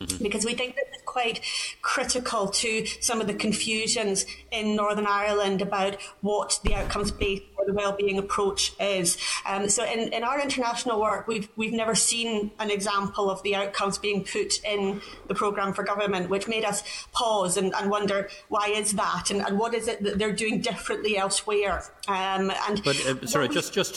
Mm-hmm. Because we think that it's quite critical to some of the confusions in Northern Ireland about what the outcomes based or the well-being approach is. Um, so in, in our international work, we've we've never seen an example of the outcomes being put in the programme for government, which made us pause and, and wonder why is that and, and what is it that they're doing differently elsewhere. Um, and but uh, sorry, just just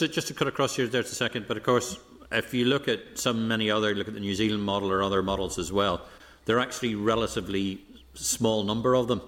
to, just to cut across here there for a second. But of course, if you look at some many other, look at the New Zealand model or other models as well, they're actually relatively small number of them,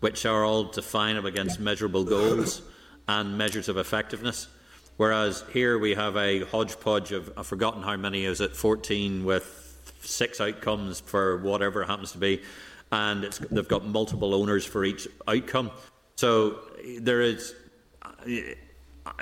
which are all definable against measurable goals and measures of effectiveness. Whereas here we have a hodgepodge of, I've forgotten how many is it, 14 with six outcomes for whatever it happens to be, and they've got multiple owners for each outcome. So there is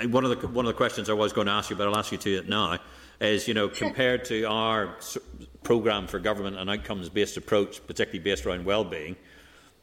one of the one of the questions I was going to ask you, but I'll ask you to it now is, you know, compared to our programme for government and outcomes-based approach, particularly based around well-being,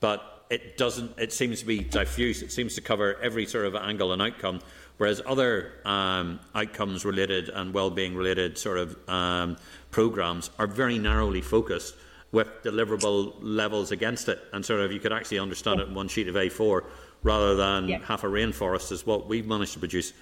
but it doesn't, it seems to be diffuse. It seems to cover every sort of angle and outcome, whereas other um, outcomes-related and well-being related sort of um, programmes are very narrowly focused with deliverable levels against it. And sort of you could actually understand it in one sheet of A4 rather than yeah. half a rainforest is what we've managed to produce.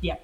Yeah.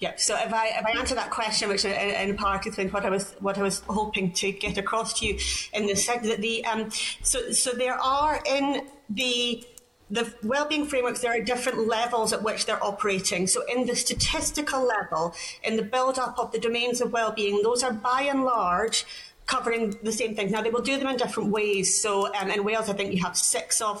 Yeah. So if I if I answer that question, which in, in part is what I was what I was hoping to get across to you in the sense that the um so so there are in the the well-being frameworks there are different levels at which they're operating so in the statistical level in the build-up of the domains of well-being those are by and large covering the same things. Now, they will do them in different ways. So, um, in Wales, I think you have six of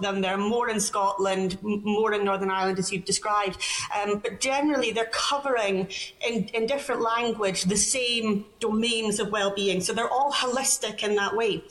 them. There are more in Scotland, more in Northern Ireland, as you've described. Um, but generally, they're covering in, in different language the same domains of well-being. So they're all holistic in that way.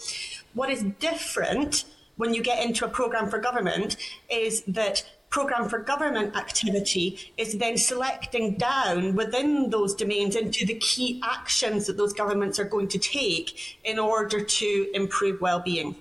What is different when you get into a program for government is that programme for government activity is then selecting down within those domains into the key actions that those governments are going to take in order to improve well-being.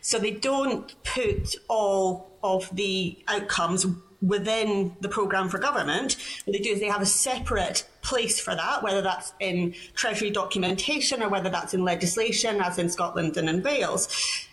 So they don't put all of the outcomes within the programme for government. What they do is they have a separate place for that, whether that's in Treasury documentation or whether that's in legislation, as in Scotland and in Wales.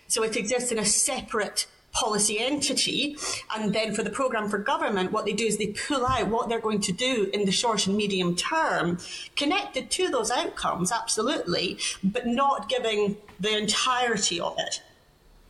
So it exists in a separate policy entity. And then for the programme for government, what they do is they pull out what they're going to do in the short and medium term, connected to those outcomes, absolutely, but not giving the entirety of it.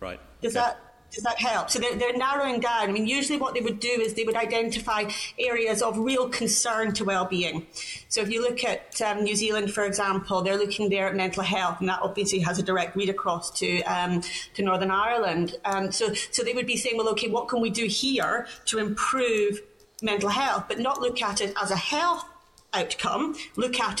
Right. Does okay. that does that help? So they're, they're narrowing down. I mean, usually what they would do is they would identify areas of real concern to well-being. So if you look at um, New Zealand, for example, they're looking there at mental health, and that obviously has a direct read across to um, to Northern Ireland. Um, so so they would be saying, well, okay, what can we do here to improve mental health, but not look at it as a health outcome, look at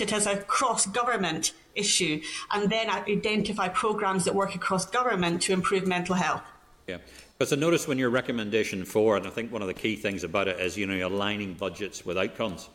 it as a cross government issue, and then identify programs that work across government to improve mental health. Yeah. Because I noticed when your recommendation four, and I think one of the key things about it is, you know, aligning budgets with outcomes,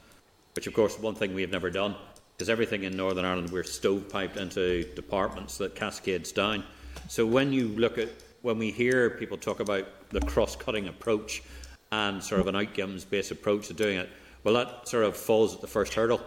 which of course one thing we have never done, because everything in Northern Ireland we're stovepiped into departments that cascades down. So when you look at, when we hear people talk about the cross-cutting approach and sort of an outcomes-based approach to doing it, well, that sort of falls at the first hurdle.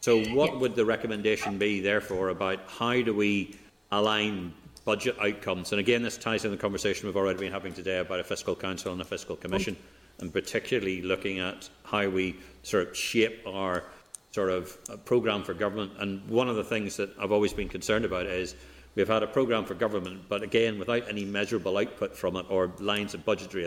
So what would the recommendation be, therefore, about how do we align budget outcomes. And again, this ties in the conversation we've already been having today about a fiscal council and a fiscal commission, and particularly looking at how we sort of shape our sort of uh, programme for government. And one of the things that I've always been concerned about is we've had a programme for government, but again, without any measurable output from it or lines of budgetary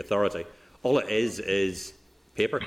authority. All it is is paper.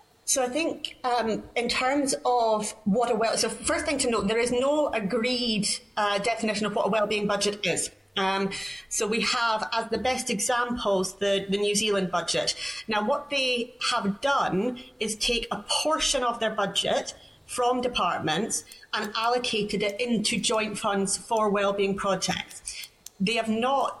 So I think um, in terms of what a well, so first thing to note, there is no agreed uh, definition of what a well-being budget is. Um, so we have, as the best examples, the, the New Zealand budget. Now, what they have done is take a portion of their budget from departments and allocated it into joint funds for wellbeing projects. They have not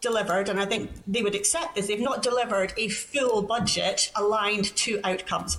delivered, and I think they would accept this, they've not delivered a full budget aligned to outcomes.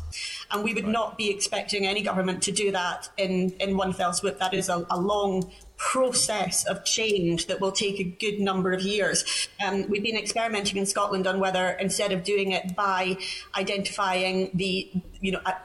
And we would not be expecting any government to do that in, in one fell swoop. That is a, a long process of change that will take a good number of years. Um, we've been experimenting in Scotland on whether instead of doing it by identifying the, you know, a,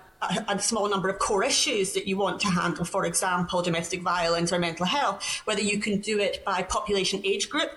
a, small number of core issues that you want to handle, for example, domestic violence or mental health, whether you can do it by population age group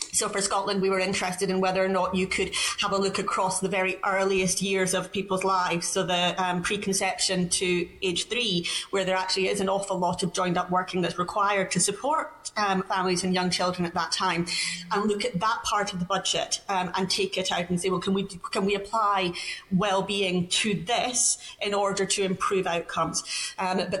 So for Scotland, we were interested in whether or not you could have a look across the very earliest years of people's lives, so the um, preconception to age three, where there actually is an awful lot of joined up working that's required to support um, families and young children at that time, and look at that part of the budget um, and take it out and say, well, can we can we apply well-being to this in order to improve outcomes? Um, but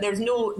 there's no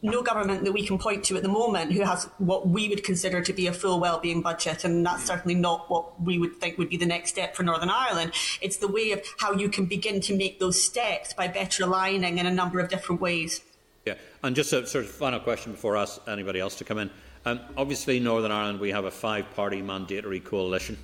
no government that we can point to at the moment who has what we would consider to be a full wellbeing budget, and that's certainly not what we would think would be the next step for Northern Ireland. It's the way of how you can begin to make those steps by better aligning in a number of different ways. Yeah, and just a sort of final question before I ask anybody else to come in. Um, obviously, in Northern Ireland, we have a five-party mandatory coalition.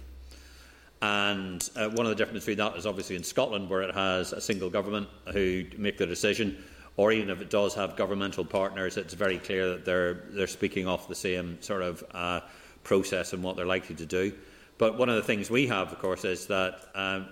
And uh, one of the differences between that is obviously in Scotland, where it has a single government who make the decision or even if it does have governmental partners, it's very clear that they're they're speaking off the same sort of uh, process and what they're likely to do. But one of the things we have, of course, is that um,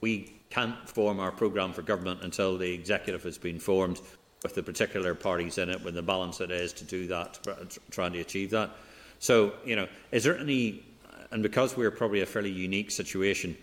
we can't form our programme for government until the executive has been formed with the particular parties in it, with the balance it is to do that, trying to achieve that. So, you know, is there any, and because we're probably a fairly unique situation,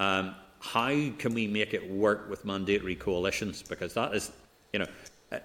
um, how can we make it work with mandatory coalitions? Because that is you know,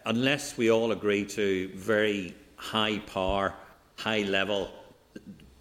unless we all agree to very high power, high level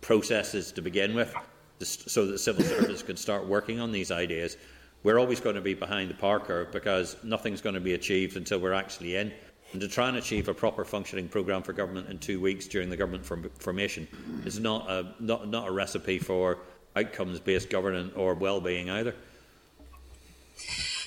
processes to begin with, so that civil service can start working on these ideas, we're always going to be behind the power curve because nothing's going to be achieved until we're actually in. And to try and achieve a proper functioning programme for government in two weeks during the government form formation is not a, not, not a recipe for outcomes based governance or well being either.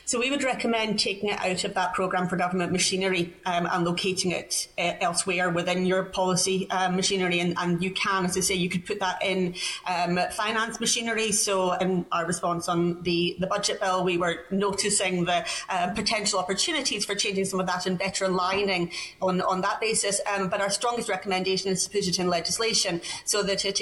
So we would recommend taking it out of that programme for government machinery um, and locating it uh, elsewhere within your policy um, machinery. And, and, you can, as I say, you could put that in um, finance machinery. So in our response on the, the budget bill, we were noticing the uh, potential opportunities for changing some of that and better aligning on, on that basis. Um, but our strongest recommendation is to put it in legislation so that it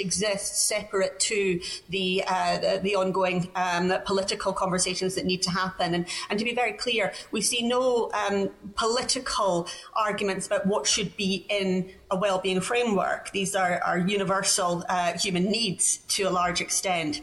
exists separate to the, uh, the, the, ongoing um, political conversations that need to happen. And and to be very clear, we see no um, political arguments about what should be in a well-being framework. These are, are universal uh, human needs to a large extent.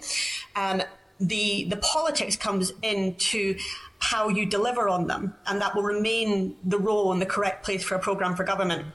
Um, the the politics comes into how you deliver on them, and that will remain the role and the correct place for a programme for government.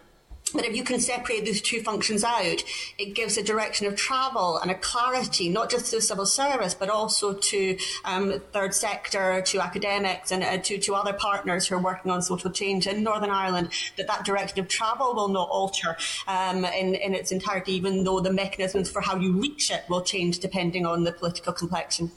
But if you can separate those two functions out, it gives a direction of travel and a clarity, not just to civil service, but also to um, third sector, to academics, and uh, to, to other partners who are working on social change in Northern Ireland, that that direction of travel will not alter um, in, in its entirety, even though the mechanisms for how you reach it will change depending on the political complexion.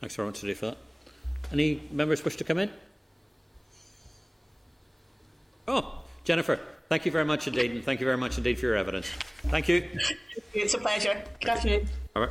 Thanks very much, today for that. Any members wish to come in? Oh, Jennifer. Thank you very much indeed, and thank you very much indeed for your evidence. Thank you. It's a pleasure. Good afternoon. All right.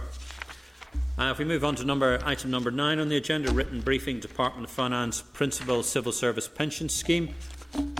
Uh, if we move on to number, item number nine on the agenda, written briefing, Department of Finance Principal Civil Service Pension Scheme.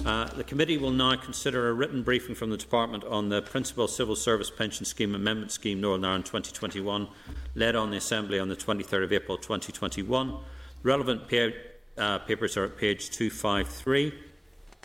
Uh, the committee will now consider a written briefing from the Department on the Principal Civil Service Pension Scheme Amendment Scheme Northern Ireland 2021, led on the Assembly on the 23rd of April 2021. Relevant pa uh, papers are at page 253.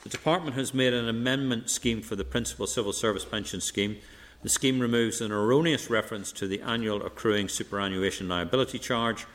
The Department has made an amendment scheme for the Principal Civil Service Pension Scheme. The scheme removes an erroneous reference to the annual accruing superannuation liability charge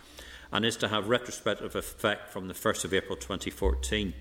and is to have retrospective effect from the 1st of April 2014.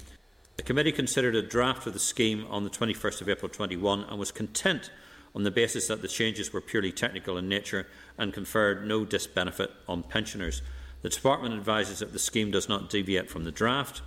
The committee considered a draft of the scheme on the 21st of April 21 and was content on the basis that the changes were purely technical in nature and conferred no disbenefit on pensioners. The Department advises that the scheme does not deviate from the draft.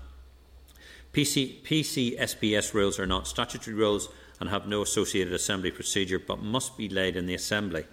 PC, PCSPS rules are not statutory rules and have no associated assembly procedure but must be laid in the assembly.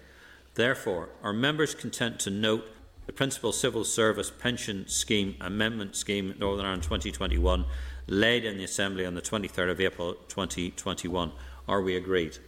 Therefore, are members content to note the Principal Civil Service Pension Scheme Amendment Scheme Northern Ireland 2021 laid in the Assembly on the 23rd of April 2021? Are we agreed?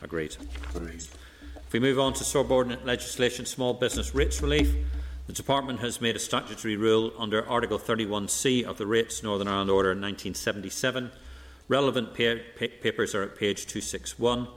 Agreed. Agreed. If we move on to subordinate legislation, small business rates relief, the Department has made a statutory rule under Article 31C of the Rates Northern Ireland Order 1977. Relevant pa pa papers are at page 261.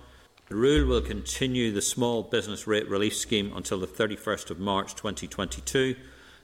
The rule will continue the small business rate relief scheme until the 31st of March 2022.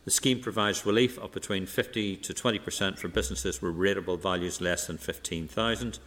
The scheme provides relief of between 50 to 20% for businesses with rateable values less than 15,000.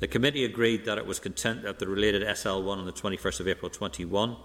The committee agreed that it was content that the related SL1 on the 21st of April 21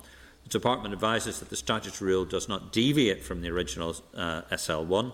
The Department advises that the statutory rule does not deviate from the original uh, SL1.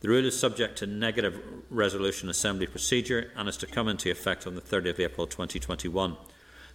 The rule is subject to negative resolution assembly procedure and is to come into effect on the 30th of April 2021.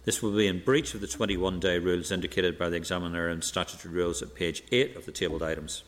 This will be in breach of the 21 day rules indicated by the examiner in statutory rules at page 8 of the tabled items.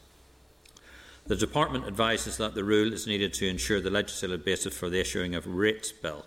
The Department advises that the rule is needed to ensure the legislative basis for the issuing of rates bill.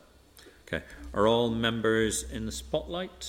Okay. Are all members in the spotlight?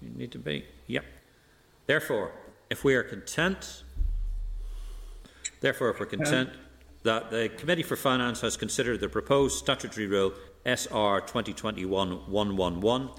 You need to be. Yep. Therefore, if we are content, therefore, if we're content that the Committee for Finance has considered the proposed statutory rule SR 2021-111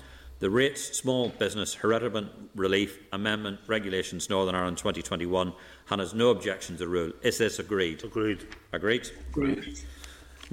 the Rates Small Business Hereditament Relief Amendment Regulations Northern Ireland 2021 and has no objection to the rule. Is this agreed? Agreed. Agreed? Agreed.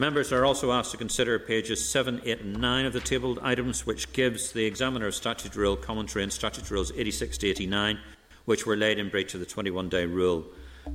Members are also asked to consider pages 7, 8 and 9 of the tabled items, which gives the examiner of statutory rule commentary on statutory rules 86 to 89, which were laid in breach of the 21-day rule.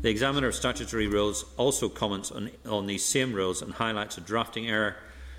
The examiner of statutory rules also comments on, on these same rules and highlights a drafting error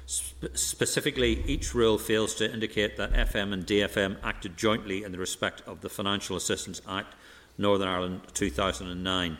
Sp specifically, each rule fails to indicate that FM and DFM acted jointly in the respect of the Financial Assistance Act, Northern Ireland 2009.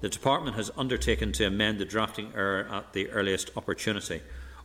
The Department has undertaken to amend the drafting error at the earliest opportunity.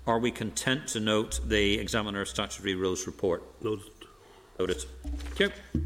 Are we content to note the Examiner of Statutory Rules report? Noted. Noted. Thank you.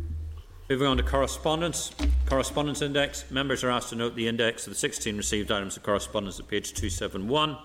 Moving on to correspondence. Correspondence index. Members are asked to note the index of the 16 received items of correspondence at page 271.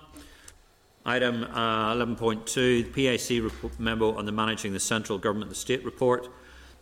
Item uh, 11.2, the PAC report, memo on the Managing the Central Government and the State report.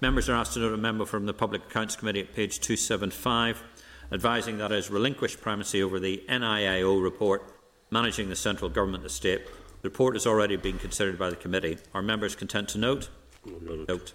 Members are asked to note a memo from the Public Accounts Committee at page 275, advising that it has relinquished primacy over the NIAO report Managing the Central Government Estate. The report has already been considered by the committee. Are members content to note? Note.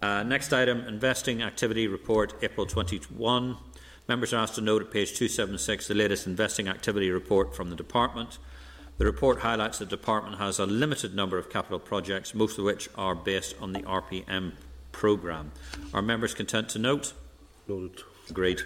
Uh, next item, Investing Activity Report, April 21. Members are asked to note at page 276 the latest investing activity report from the Department. The report highlights that the Department has a limited number of capital projects, most of which are based on the RPM programme. Are members content to note? Noted. Agreed.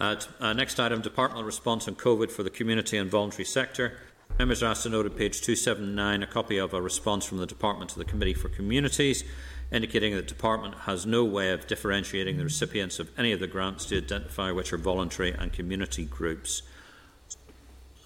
Uh, uh, next item, departmental response on COVID for the community and voluntary sector. Members are asked to note at page 279 a copy of a response from the Department to the Committee for Communities, indicating that the Department has no way of differentiating the recipients of any of the grants to identify which are voluntary and community groups.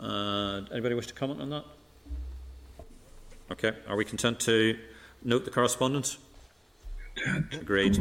Uh, anybody wish to comment on that? Okay. Are we content to note the correspondence? Agreed.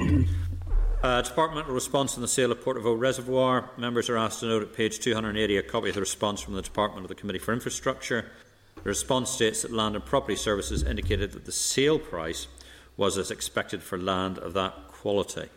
Uh, departmental response on the sale of Portavoe Reservoir. Members are asked to note at page 280 a copy of the response from the Department of the Committee for Infrastructure. The response states that Land and Property Services indicated that the sale price was as expected for land of that quality.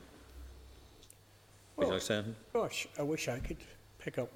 Would you like to say? Gosh, I wish I could pick up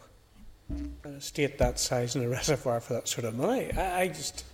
an estate that size in a reservoir for that sort of money. I, I just,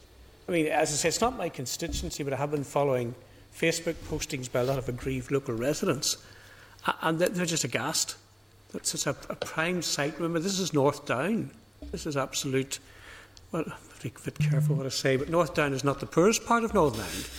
I mean, as I say, it's not my constituency, but I have been following Facebook postings by a lot of aggrieved local residents, And they're just aghast. It's just a, a prime site. Remember, this is North Down. This is absolute. Well, I a bit careful what I say, but North Down is not the poorest part of Northern Ireland.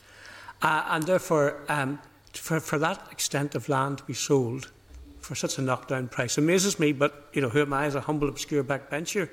Uh, and therefore, um, for, for that extent of land to be sold for such a knockdown price amazes me, but you know, who am I as a humble, obscure backbencher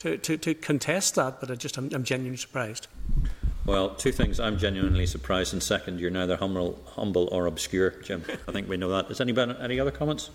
to, to, to contest that? But I just, I'm, I'm genuinely surprised. Well, two things. I'm genuinely surprised, and second, you're neither humble, humble or obscure, Jim. I think we know that. Is anybody any other comments?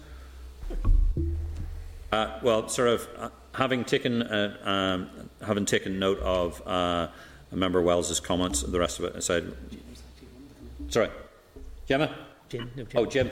Uh, well, sort of uh, having taken uh, um, having taken note of uh, Member Wells's comments, the rest of it aside. Sorry, Gemma. Jim, no, Jim. Oh, Jim.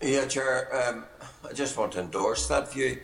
Yeah, Chair, um, I just want to endorse that view.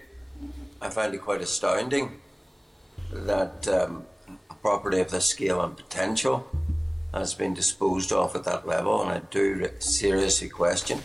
I find it quite astounding that um, a property of this scale and potential has been disposed of at that level, and I do seriously question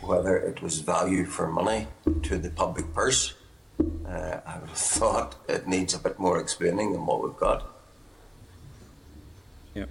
whether it was value for money to the public purse. Uh, I thought it needs a bit more explaining than what we've got. Yeah.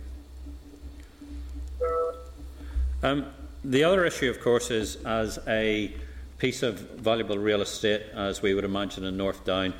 Um, the other issue, of course, is as a piece of valuable real estate, as we would imagine in North Down,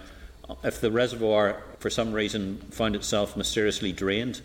if the reservoir, for some reason, found itself mysteriously drained,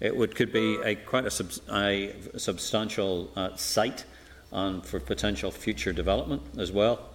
it would could be a quite a, sub, a substantial uh, site um, for potential future development as well.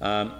Um,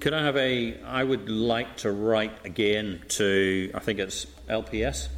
could I have a? I would like to write again to. I think it's LPS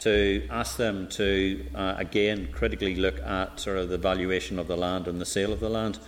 to ask them to uh, again critically look at sort of the valuation of the land and the sale of the land.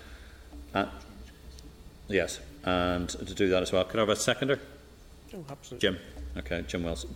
Uh, yes, and to do that as well. Could I have a seconder? Oh, absolutely. Jim. Okay, Jim Wilson.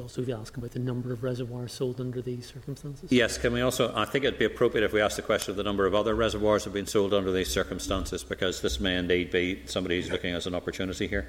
Also, if you ask about the number of reservoirs sold under these circumstances. Yes, can we also? I think it'd be appropriate if we ask the question of the number of other reservoirs that have been sold under these circumstances, because this may indeed be somebody who's looking as an opportunity here.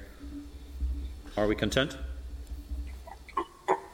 Are we content?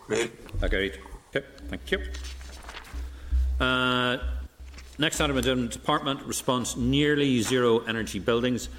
Great. Agreed. Okay, thank you. Uh, next item of the department response nearly zero energy buildings.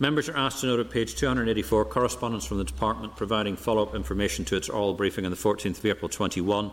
Members are asked to note at page 284 correspondence from the Department providing follow-up information to its oral briefing on the 14th of April 21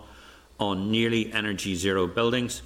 on nearly energy zero buildings.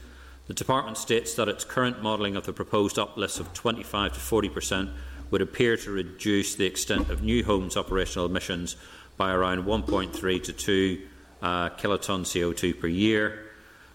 The Department states that its current modelling of the proposed uplifts of 25 to 40 per cent would appear to reduce the extent of new homes' operational emissions by around 1.3 to 2 uh, kiloton CO2 per year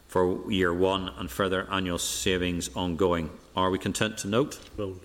for year one and further annual savings ongoing. Are we content to note? Note.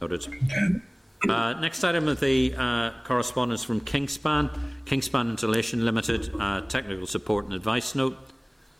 Noted. Uh, next item of the uh, correspondence from Kingspan, Kingspan Insulation Limited, uh, technical support and advice note.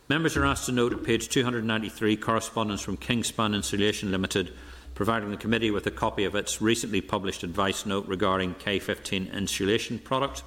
Members are asked to note at page 293 correspondence from Kingspan Insulation Limited, providing the committee with a copy of its recently published advice note regarding K15 insulation product.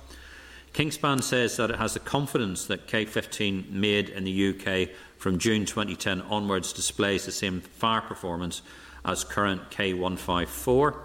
Kingspan says that it has the confidence that K15 made in the UK from June 2010 onwards displays the same fire performance as current K154.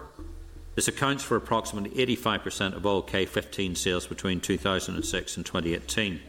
This accounts for approximately 85% of all K15 sales between 2006 and 2018.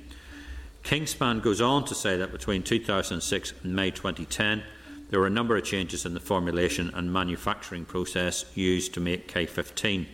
Kingspan goes on to say that between 2006 and May 2010, there were a number of changes in the formulation and manufacturing process used to make K15.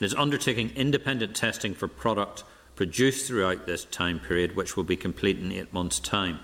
It is undertaking independent testing for product produced throughout this time period, which will be complete in eight months' time.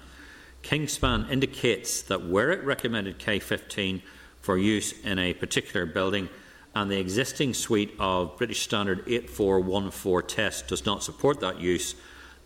Kingspan indicates that where it recommended K15 for use in a particular building and the existing suite of British Standard 8414 tests does not support that use,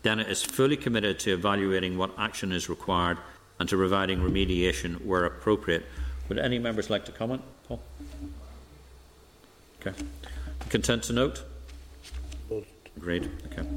then it is fully committed to evaluating what action is required and to providing remediation where appropriate. Would any members like to comment, Paul? Okay. Content to note? Agreed. Okay.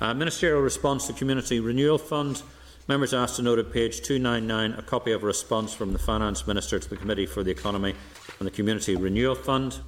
Uh, ministerial response to Community Renewal Fund. Members asked to note at page 299 a copy of a response from the Finance Minister to the Committee for the Economy and the Community Renewal Fund.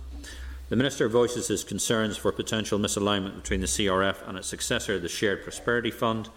The Minister voices his concerns for potential misalignment between the CRF and its successor, the Shared Prosperity Fund,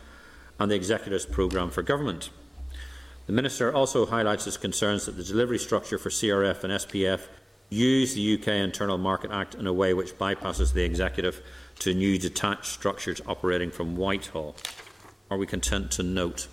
and the Executive's Programme for Government. The Minister also highlights his concerns that the delivery structure for CRF and SPF use the UK Internal Market Act in a way which bypasses the Executive to new detached structures operating from Whitehall. Are we content to note?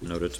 Noted.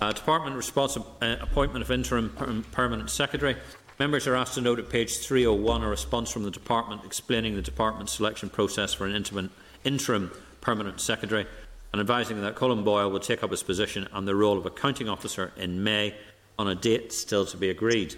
Uh, Department responsible uh, appointment of interim per permanent secretary. Members are asked to note at page 301 a response from the Department explaining the Department's selection process for an interim, interim permanent secretary and advising that Colin Boyle will take up his position and the role of accounting officer in May on a date still to be agreed.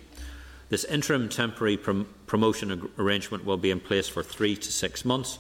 This interim temporary prom promotion arrangement will be in place for three to six months.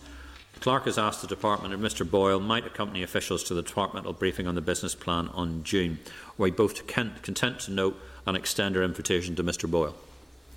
The clerk has asked the department if Mr Boyle might accompany officials to the departmental briefing on the business plan on June. Are we both content to note and extend our invitation to Mr Boyle?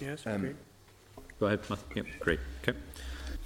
Yes, Um, great. Go ahead. Yep, great. Okay.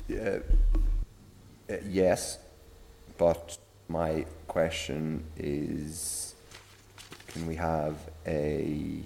Uh, uh, yes, but my question is, can we have a,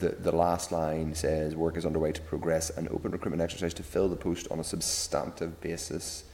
the, the last line says, work is underway to progress an open recruitment exercise to fill the post on a substantive basis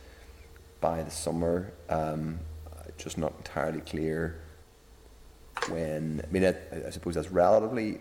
by the summer. Um, just not entirely clear when, I mean, I, I suppose that's relatively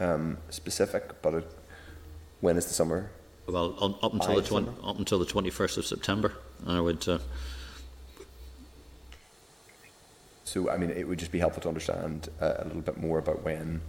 um, specific, but it, when is the summer? Well, on, up until By the 20, up until the twenty first of September, I would. Uh, So, I mean, it would just be helpful to understand uh, a little bit more about when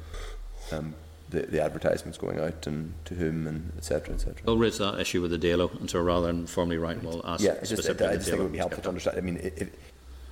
um, the, the advertisement's going out and to whom and etc. cetera, et cetera. we'll raise that issue with the DALO, and so rather than formally write, we'll ask yeah, just, I specifically. just think it would be helpful to understand. I mean, if,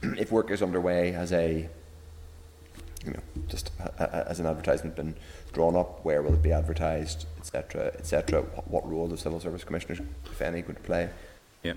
if work is underway, as a, you know, just as an advertisement been drawn up, where will it be advertised, etc., cetera, et cetera? What, what role the civil service commissioners, if any, going to play? Yeah.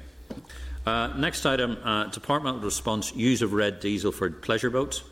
Uh, next item, uh, departmental response, use of red diesel for pleasure boats.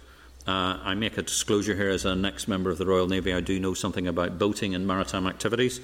Uh, I make a disclosure here as a next member of the Royal Navy. I do know something about boating and maritime activities.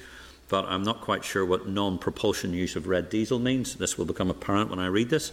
but I'm not quite sure what non-propulsion use of red diesel means. This will become apparent when I read this.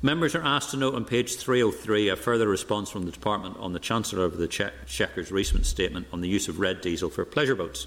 Members are asked to note on page 303 a further response from the Department on the Chancellor of the Exchequer recent statement on the use of red diesel for pleasure boats.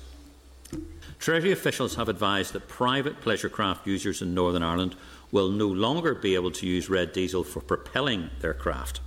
Treasury officials have advised that private pleasure craft users in Northern Ireland will no longer be able to use red diesel for propelling their craft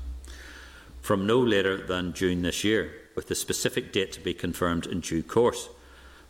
from no later than June this year, with the specific date to be confirmed in due course.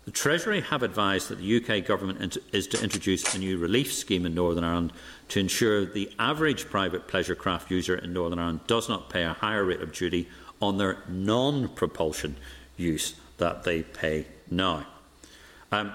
The Treasury have advised that the UK Government is to introduce a new relief scheme in Northern Ireland to ensure the average private pleasure craft user in Northern Ireland does not pay a higher rate of duty on their non propulsion use that they pay now. Um,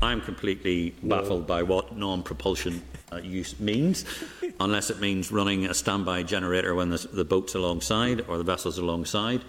I'm completely baffled by what non propulsion uh, use means, unless it means running a standby generator when the, the boat's alongside or the vessel's alongside.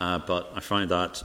Uh, but I find that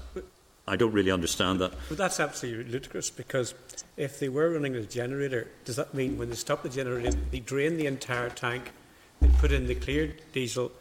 I don't really understand that. But that's absolutely ludicrous because if they were running a generator, does that mean when they stop the generator, they drain the entire tank, they put in the cleared diesel,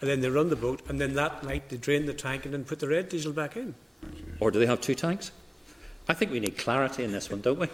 and then they run the boat, and then that night they drain the tank and then put the red diesel back in? Or do they have two tanks? I think we need clarity in this one, don't we?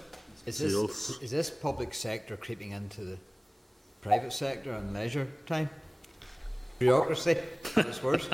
Is this, is this public sector creeping into the private sector and leisure time? Bureaucracy, it's worse.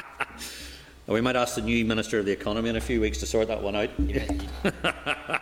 we might ask the new Minister of the Economy in a few weeks to sort that one out. Yeah. uh,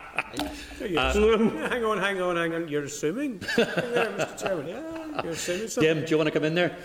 hang on, hang on, hang on. You're assuming? there, Mr. Chairman. Yeah, you're assuming something. Jim, do you want to come in there?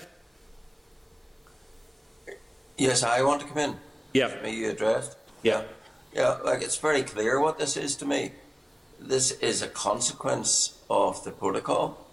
Yes, I want to come in. Yeah. Me you addressed. Yeah. Yeah, like it's very clear what this is to me. This is a consequence of the protocol.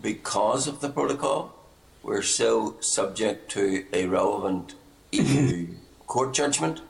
Because of the protocol, we're so subject to a relevant EU court judgment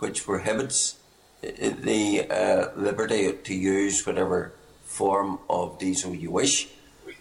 which prohibits the uh, liberty to use whatever form of diesel you wish.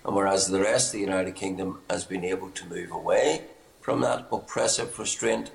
And whereas the rest of the United Kingdom has been able to move away from that oppressive restraint,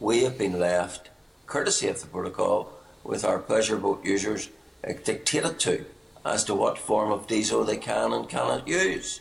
we have been left courtesy of the protocol, with our pleasure boat users dictated to as to what form of diesel they can and cannot use.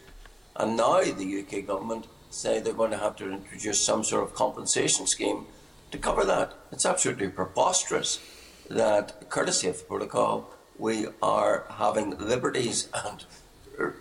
And now the UK government say they're going to have to introduce some sort of compensation scheme to cover that. It's absolutely preposterous that, courtesy of the protocol, we are having liberties and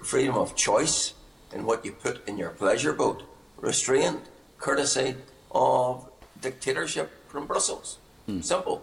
freedom of choice in what you put in your pleasure boat restrained, courtesy of dictatorship from Brussels. Hmm. Simple.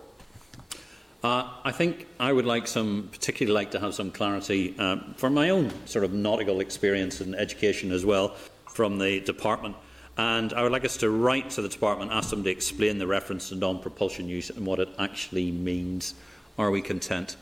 Uh, I think I would like some, particularly like to have some clarity uh, from my own sort of nautical experience and education as well from the department. And I would like us to write to the department, ask them to explain the reference to non-propulsion use and what it actually means. Are we content?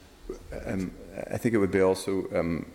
Um, I think it would be also um,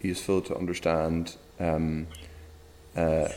useful to understand um, uh,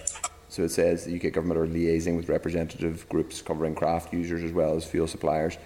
so it says the UK government are liaising with representative groups covering craft users as well as fuel suppliers.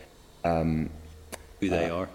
Um, Who they uh, are?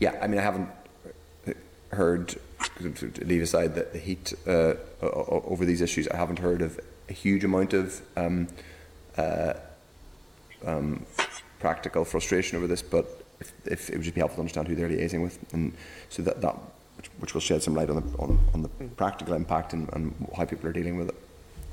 Yeah, I mean, I haven't heard, to leave aside the, the heat uh, over these issues, I haven't heard of a huge amount of um, uh, um, practical frustration over this, but if, if, it would just be helpful to understand who they're liaising with, and so that, that which, which will shed some light on the, on, on the practical impact and, and how people are dealing with it.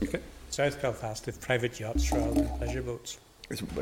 Okay. South Belfast have private yachts rather than pleasure boats.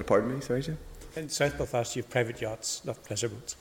Pardon me, sorry, Jim? In South Belfast, you have private yachts, not pleasure boats.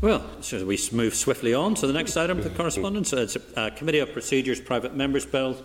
Well, so we move swiftly on to the next item of the correspondence. Uh, it's a uh, Committee of Procedures Private Members Bill.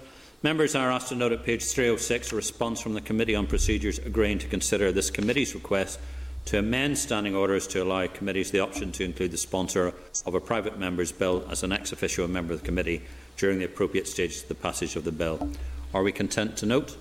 Members are asked to note at page 306 a response from the Committee on Procedures agreeing to consider this committee's request to amend standing orders to allow committees the option to include the sponsor of a private member's bill as an ex officio member of the committee during the appropriate stages of the passage of the bill. Are we content to note?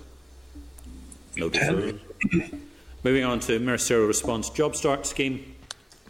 Noted. Moving on to Ministerial Response Job Start Scheme.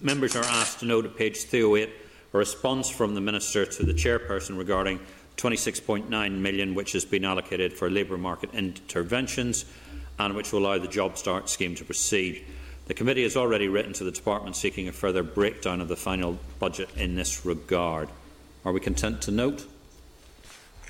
Members are asked to note at page 308 a response from the Minister to the Chairperson regarding 26.9 million which has been allocated for labour market interventions and which will allow the Job Start scheme to proceed. The committee has already written to the department seeking a further breakdown of the final budget in this regard. Are we content to note?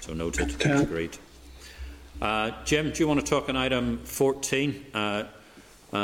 So noted. Agreed. Uh, Jim, do you want to talk on item 14, uh, uh,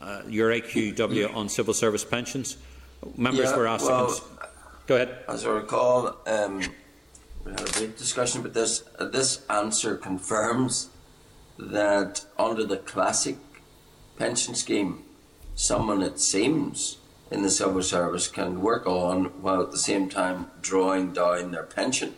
uh your AQW on civil service pensions? Members yeah, were asked well, to. Go ahead. As I recall, um, we had a big discussion about this. Uh, this answer confirms that under the classic pension scheme someone, it seems, in the civil service can work on while at the same time drawing down their pension,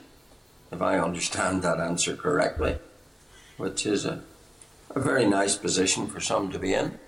if I understand that answer correctly, which is a, a very nice position for some to be in.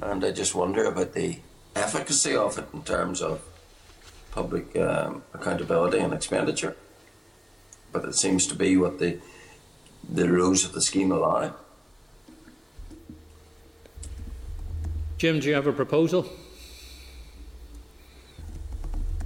And I just wonder about the efficacy of it in terms of public um, accountability and expenditure. But it seems to be what the the rules of the scheme allow. Jim, do you have a proposal?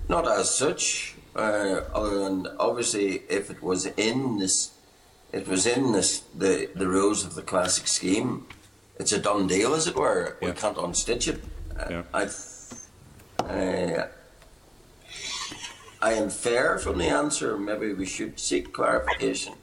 Not as such, uh, other than obviously if it was in this, it was in this the the rules of the classic scheme. It's a done deal, as it were. Yeah. We can't unstitch it. Uh, Yeah. I, uh, I infer from the answer. Maybe we should seek clarification.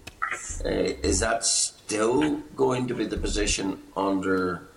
Uh, is that still going to be the position under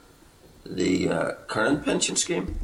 the uh, current pension scheme?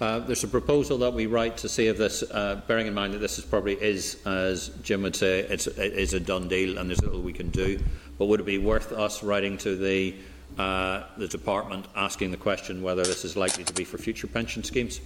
Uh, there's a proposal that we write to see if this, uh, bearing in mind that this is probably is, as Jim would say, it's, it is a done deal and there's little we can do. But would it be worth us writing to the uh, the department asking the question whether this is likely to be for future pension schemes?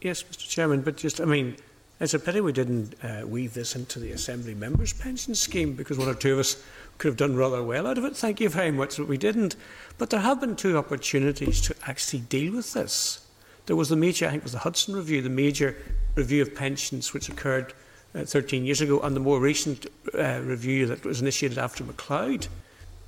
Yes, Mr. Chairman, but just I mean, it's a pity we didn't uh, weave this into the Assembly members' pension scheme because one or two of us could have done rather well out of it. Thank you very much but we didn't. But there have been two opportunities to actually deal with this. There was the major, I think it was the Hutton Review, the major review of pensions which occurred uh, 13 years ago, and the more recent uh, review that was initiated after McCloud.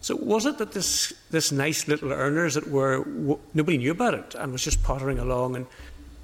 So was it that this, this nice little earners that were, w- nobody knew about it and was just pottering along and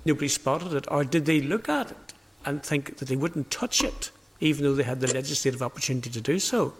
nobody spotted it, or did they look at it and think that they wouldn't touch it, even though they had the legislative opportunity to do so?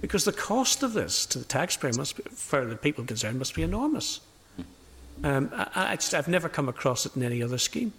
Because the cost of this to the taxpayer must be, for the people concerned, must be enormous. Um, I, I just, I've never come across it in any other scheme.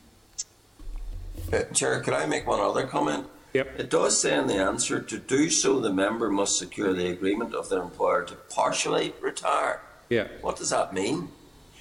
Uh, Chair, could I make one other comment? Yep. It does say in the answer to do so, the member must secure the agreement of their employer to partially retire. Yeah. What does that mean?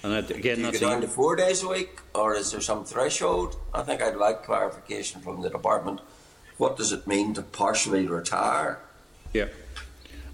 And that, again, Do you that's go down to four days a week, or is there some threshold? I think I'd like clarification from the department. What does it mean to partially retire? yeah.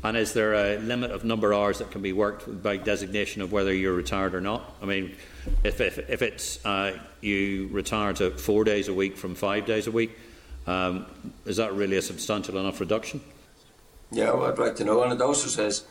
And is there a limit of number of hours that can be worked by designation of whether you're retired or not? I mean, if, if, if it's uh, you retire to four days a week from five days a week, um, is that really a substantial enough reduction? Yeah, well, I'd like to know. And it also says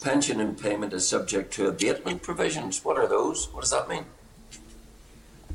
pension and payment is subject to abatement provisions. What are those? What does that mean?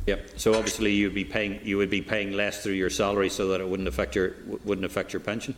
Yep. So obviously you'd be paying you would be paying less through your salary so that it wouldn't affect your wouldn't affect your pension.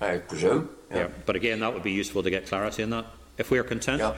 I presume. Yeah. But again, that would be useful to get clarity on that. If we are content. Yeah.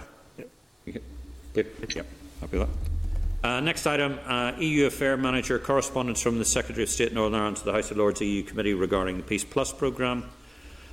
Yep. Happy with that. Uh, next item, uh, EU Affair Manager correspondence from the Secretary of State Northern Ireland to the House of Lords EU Committee regarding the Peace Plus programme.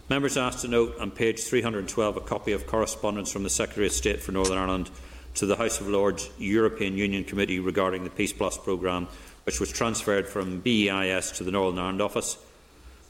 Members asked to note on page 312 a copy of correspondence from the Secretary of State for Northern Ireland to the House of Lords European Union Committee regarding the Peace Plus programme, which was transferred from BEIS to the Northern Ireland office.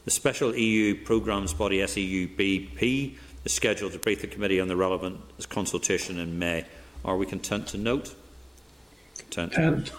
The special EU programmes body SEUPB is scheduled to brief the committee on the relevant consultation in May. Are we content to note? Content. And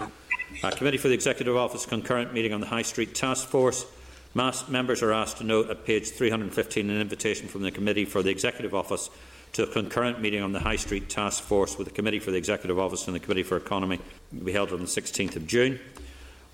Uh, Committee for the Executive Office concurrent meeting on the High Street Task Force. Mass members are asked to note at page 315 an invitation from the Committee for the Executive Office to a concurrent meeting on the High Street Task Force with the Committee for the Executive Office and the Committee for Economy will be held on the 16th of June.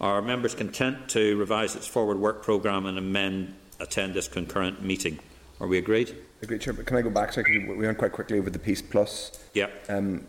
Are members content to revise its forward work programme and amend attend this concurrent meeting? Are we agreed? Agreed, Chair, but can I go back? So we we went quite quickly over the Peace Plus Yeah. um,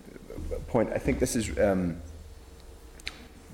point. I think this is. Um,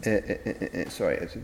uh, uh, uh, uh, sorry, it's-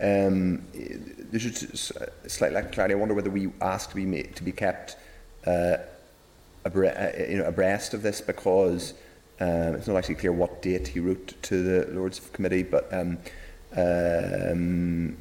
um, there's just a slight lack of clarity. I wonder whether we ask to be made, to be kept uh, abre- uh, you know, abreast of this because um, it's not actually clear what date he wrote to the Lords of Committee, but um,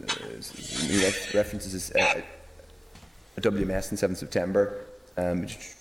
uh, references uh, a WMS on 7th September, um, which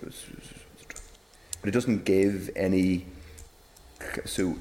but it doesn't give any. So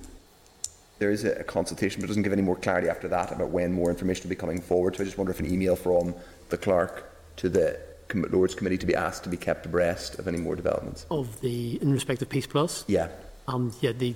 there is a, a consultation, but it doesn't give any more clarity after that about when more information will be coming forward. So I just wonder if an email from the clerk to the Lords Committee to be asked to be kept abreast of any more developments. Of the, in respect of Peace Plus, Yeah. Um, yeah, the,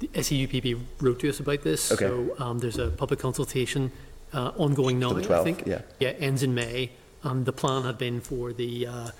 the SEUPB wrote to us about this. Okay. So um, there's a public consultation uh, ongoing now, the I 12th, think. yeah. Yeah, ends in May. And the plan had been for the uh,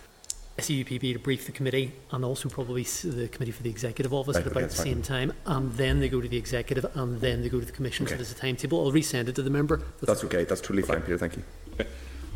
SEUPB to brief the committee and also probably the committee for the executive office Right, at okay, about the that's fine. same time, and then they go to the executive, and then they go to the commission. Okay. So there's a timetable. I'll resend it to the member. That's okay. That's totally fine, Peter. Thank you.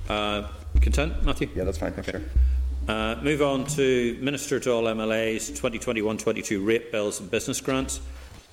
Uh, content, Matthew? Yeah, that's fine. Thanks, Chair. Uh, move on to Minister to all MLAs 2021-22 rate bills and business grants.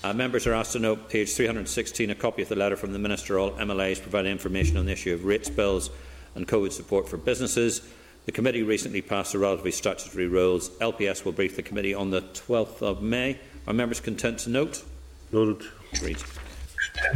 Uh, members are asked to note page 316 a copy of the letter from the Minister all MLAs providing information on the issue of rates bills and COVID support for businesses. The committee recently passed the relatively statutory rules. LPS will brief the committee on the 12th of May. Are members content to note? Noted. Agreed.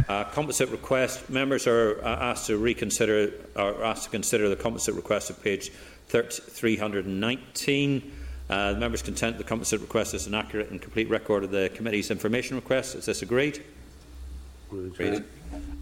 Uh, composite request. Members are uh, asked to reconsider, are asked to consider the composite request of page 30 319. Uh, the members content the composite request is an accurate and complete record of the committee's information request. Is this agreed? Agreed.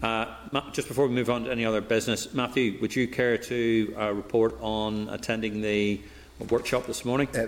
Uh, just before we move on to any other business, Matthew, would you care to uh, report on attending the workshop this morning? Uh,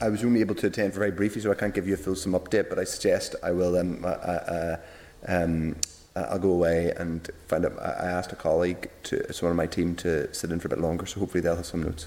I was only able to attend for very briefly, so I can't give you a fulsome update. But I suggest I will. Um, uh, uh, um, I'll go away and find out. I I asked a colleague, to, someone on my team, to sit in for a bit longer, so hopefully they'll have some notes.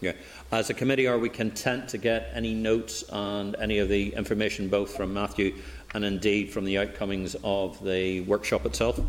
Yeah. As a committee, are we content to get any notes on any of the information, both from Matthew and indeed from the outcomings of the workshop itself?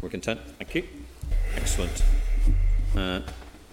We're content. Thank you. Excellent. Uh,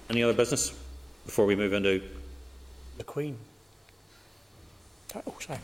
any other business before we move into The Queen. Oh, sorry.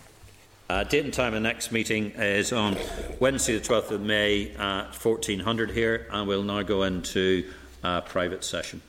Uh, date and time of the next meeting is on Wednesday, the 12th of May at 1400 here, and we'll now go into uh, private session.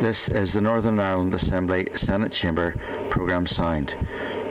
This is the Northern Ireland Assembly Senate Chamber Programme Sound.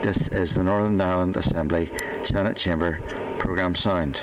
This is the Northern Ireland Assembly Senate Chamber Programme Sound.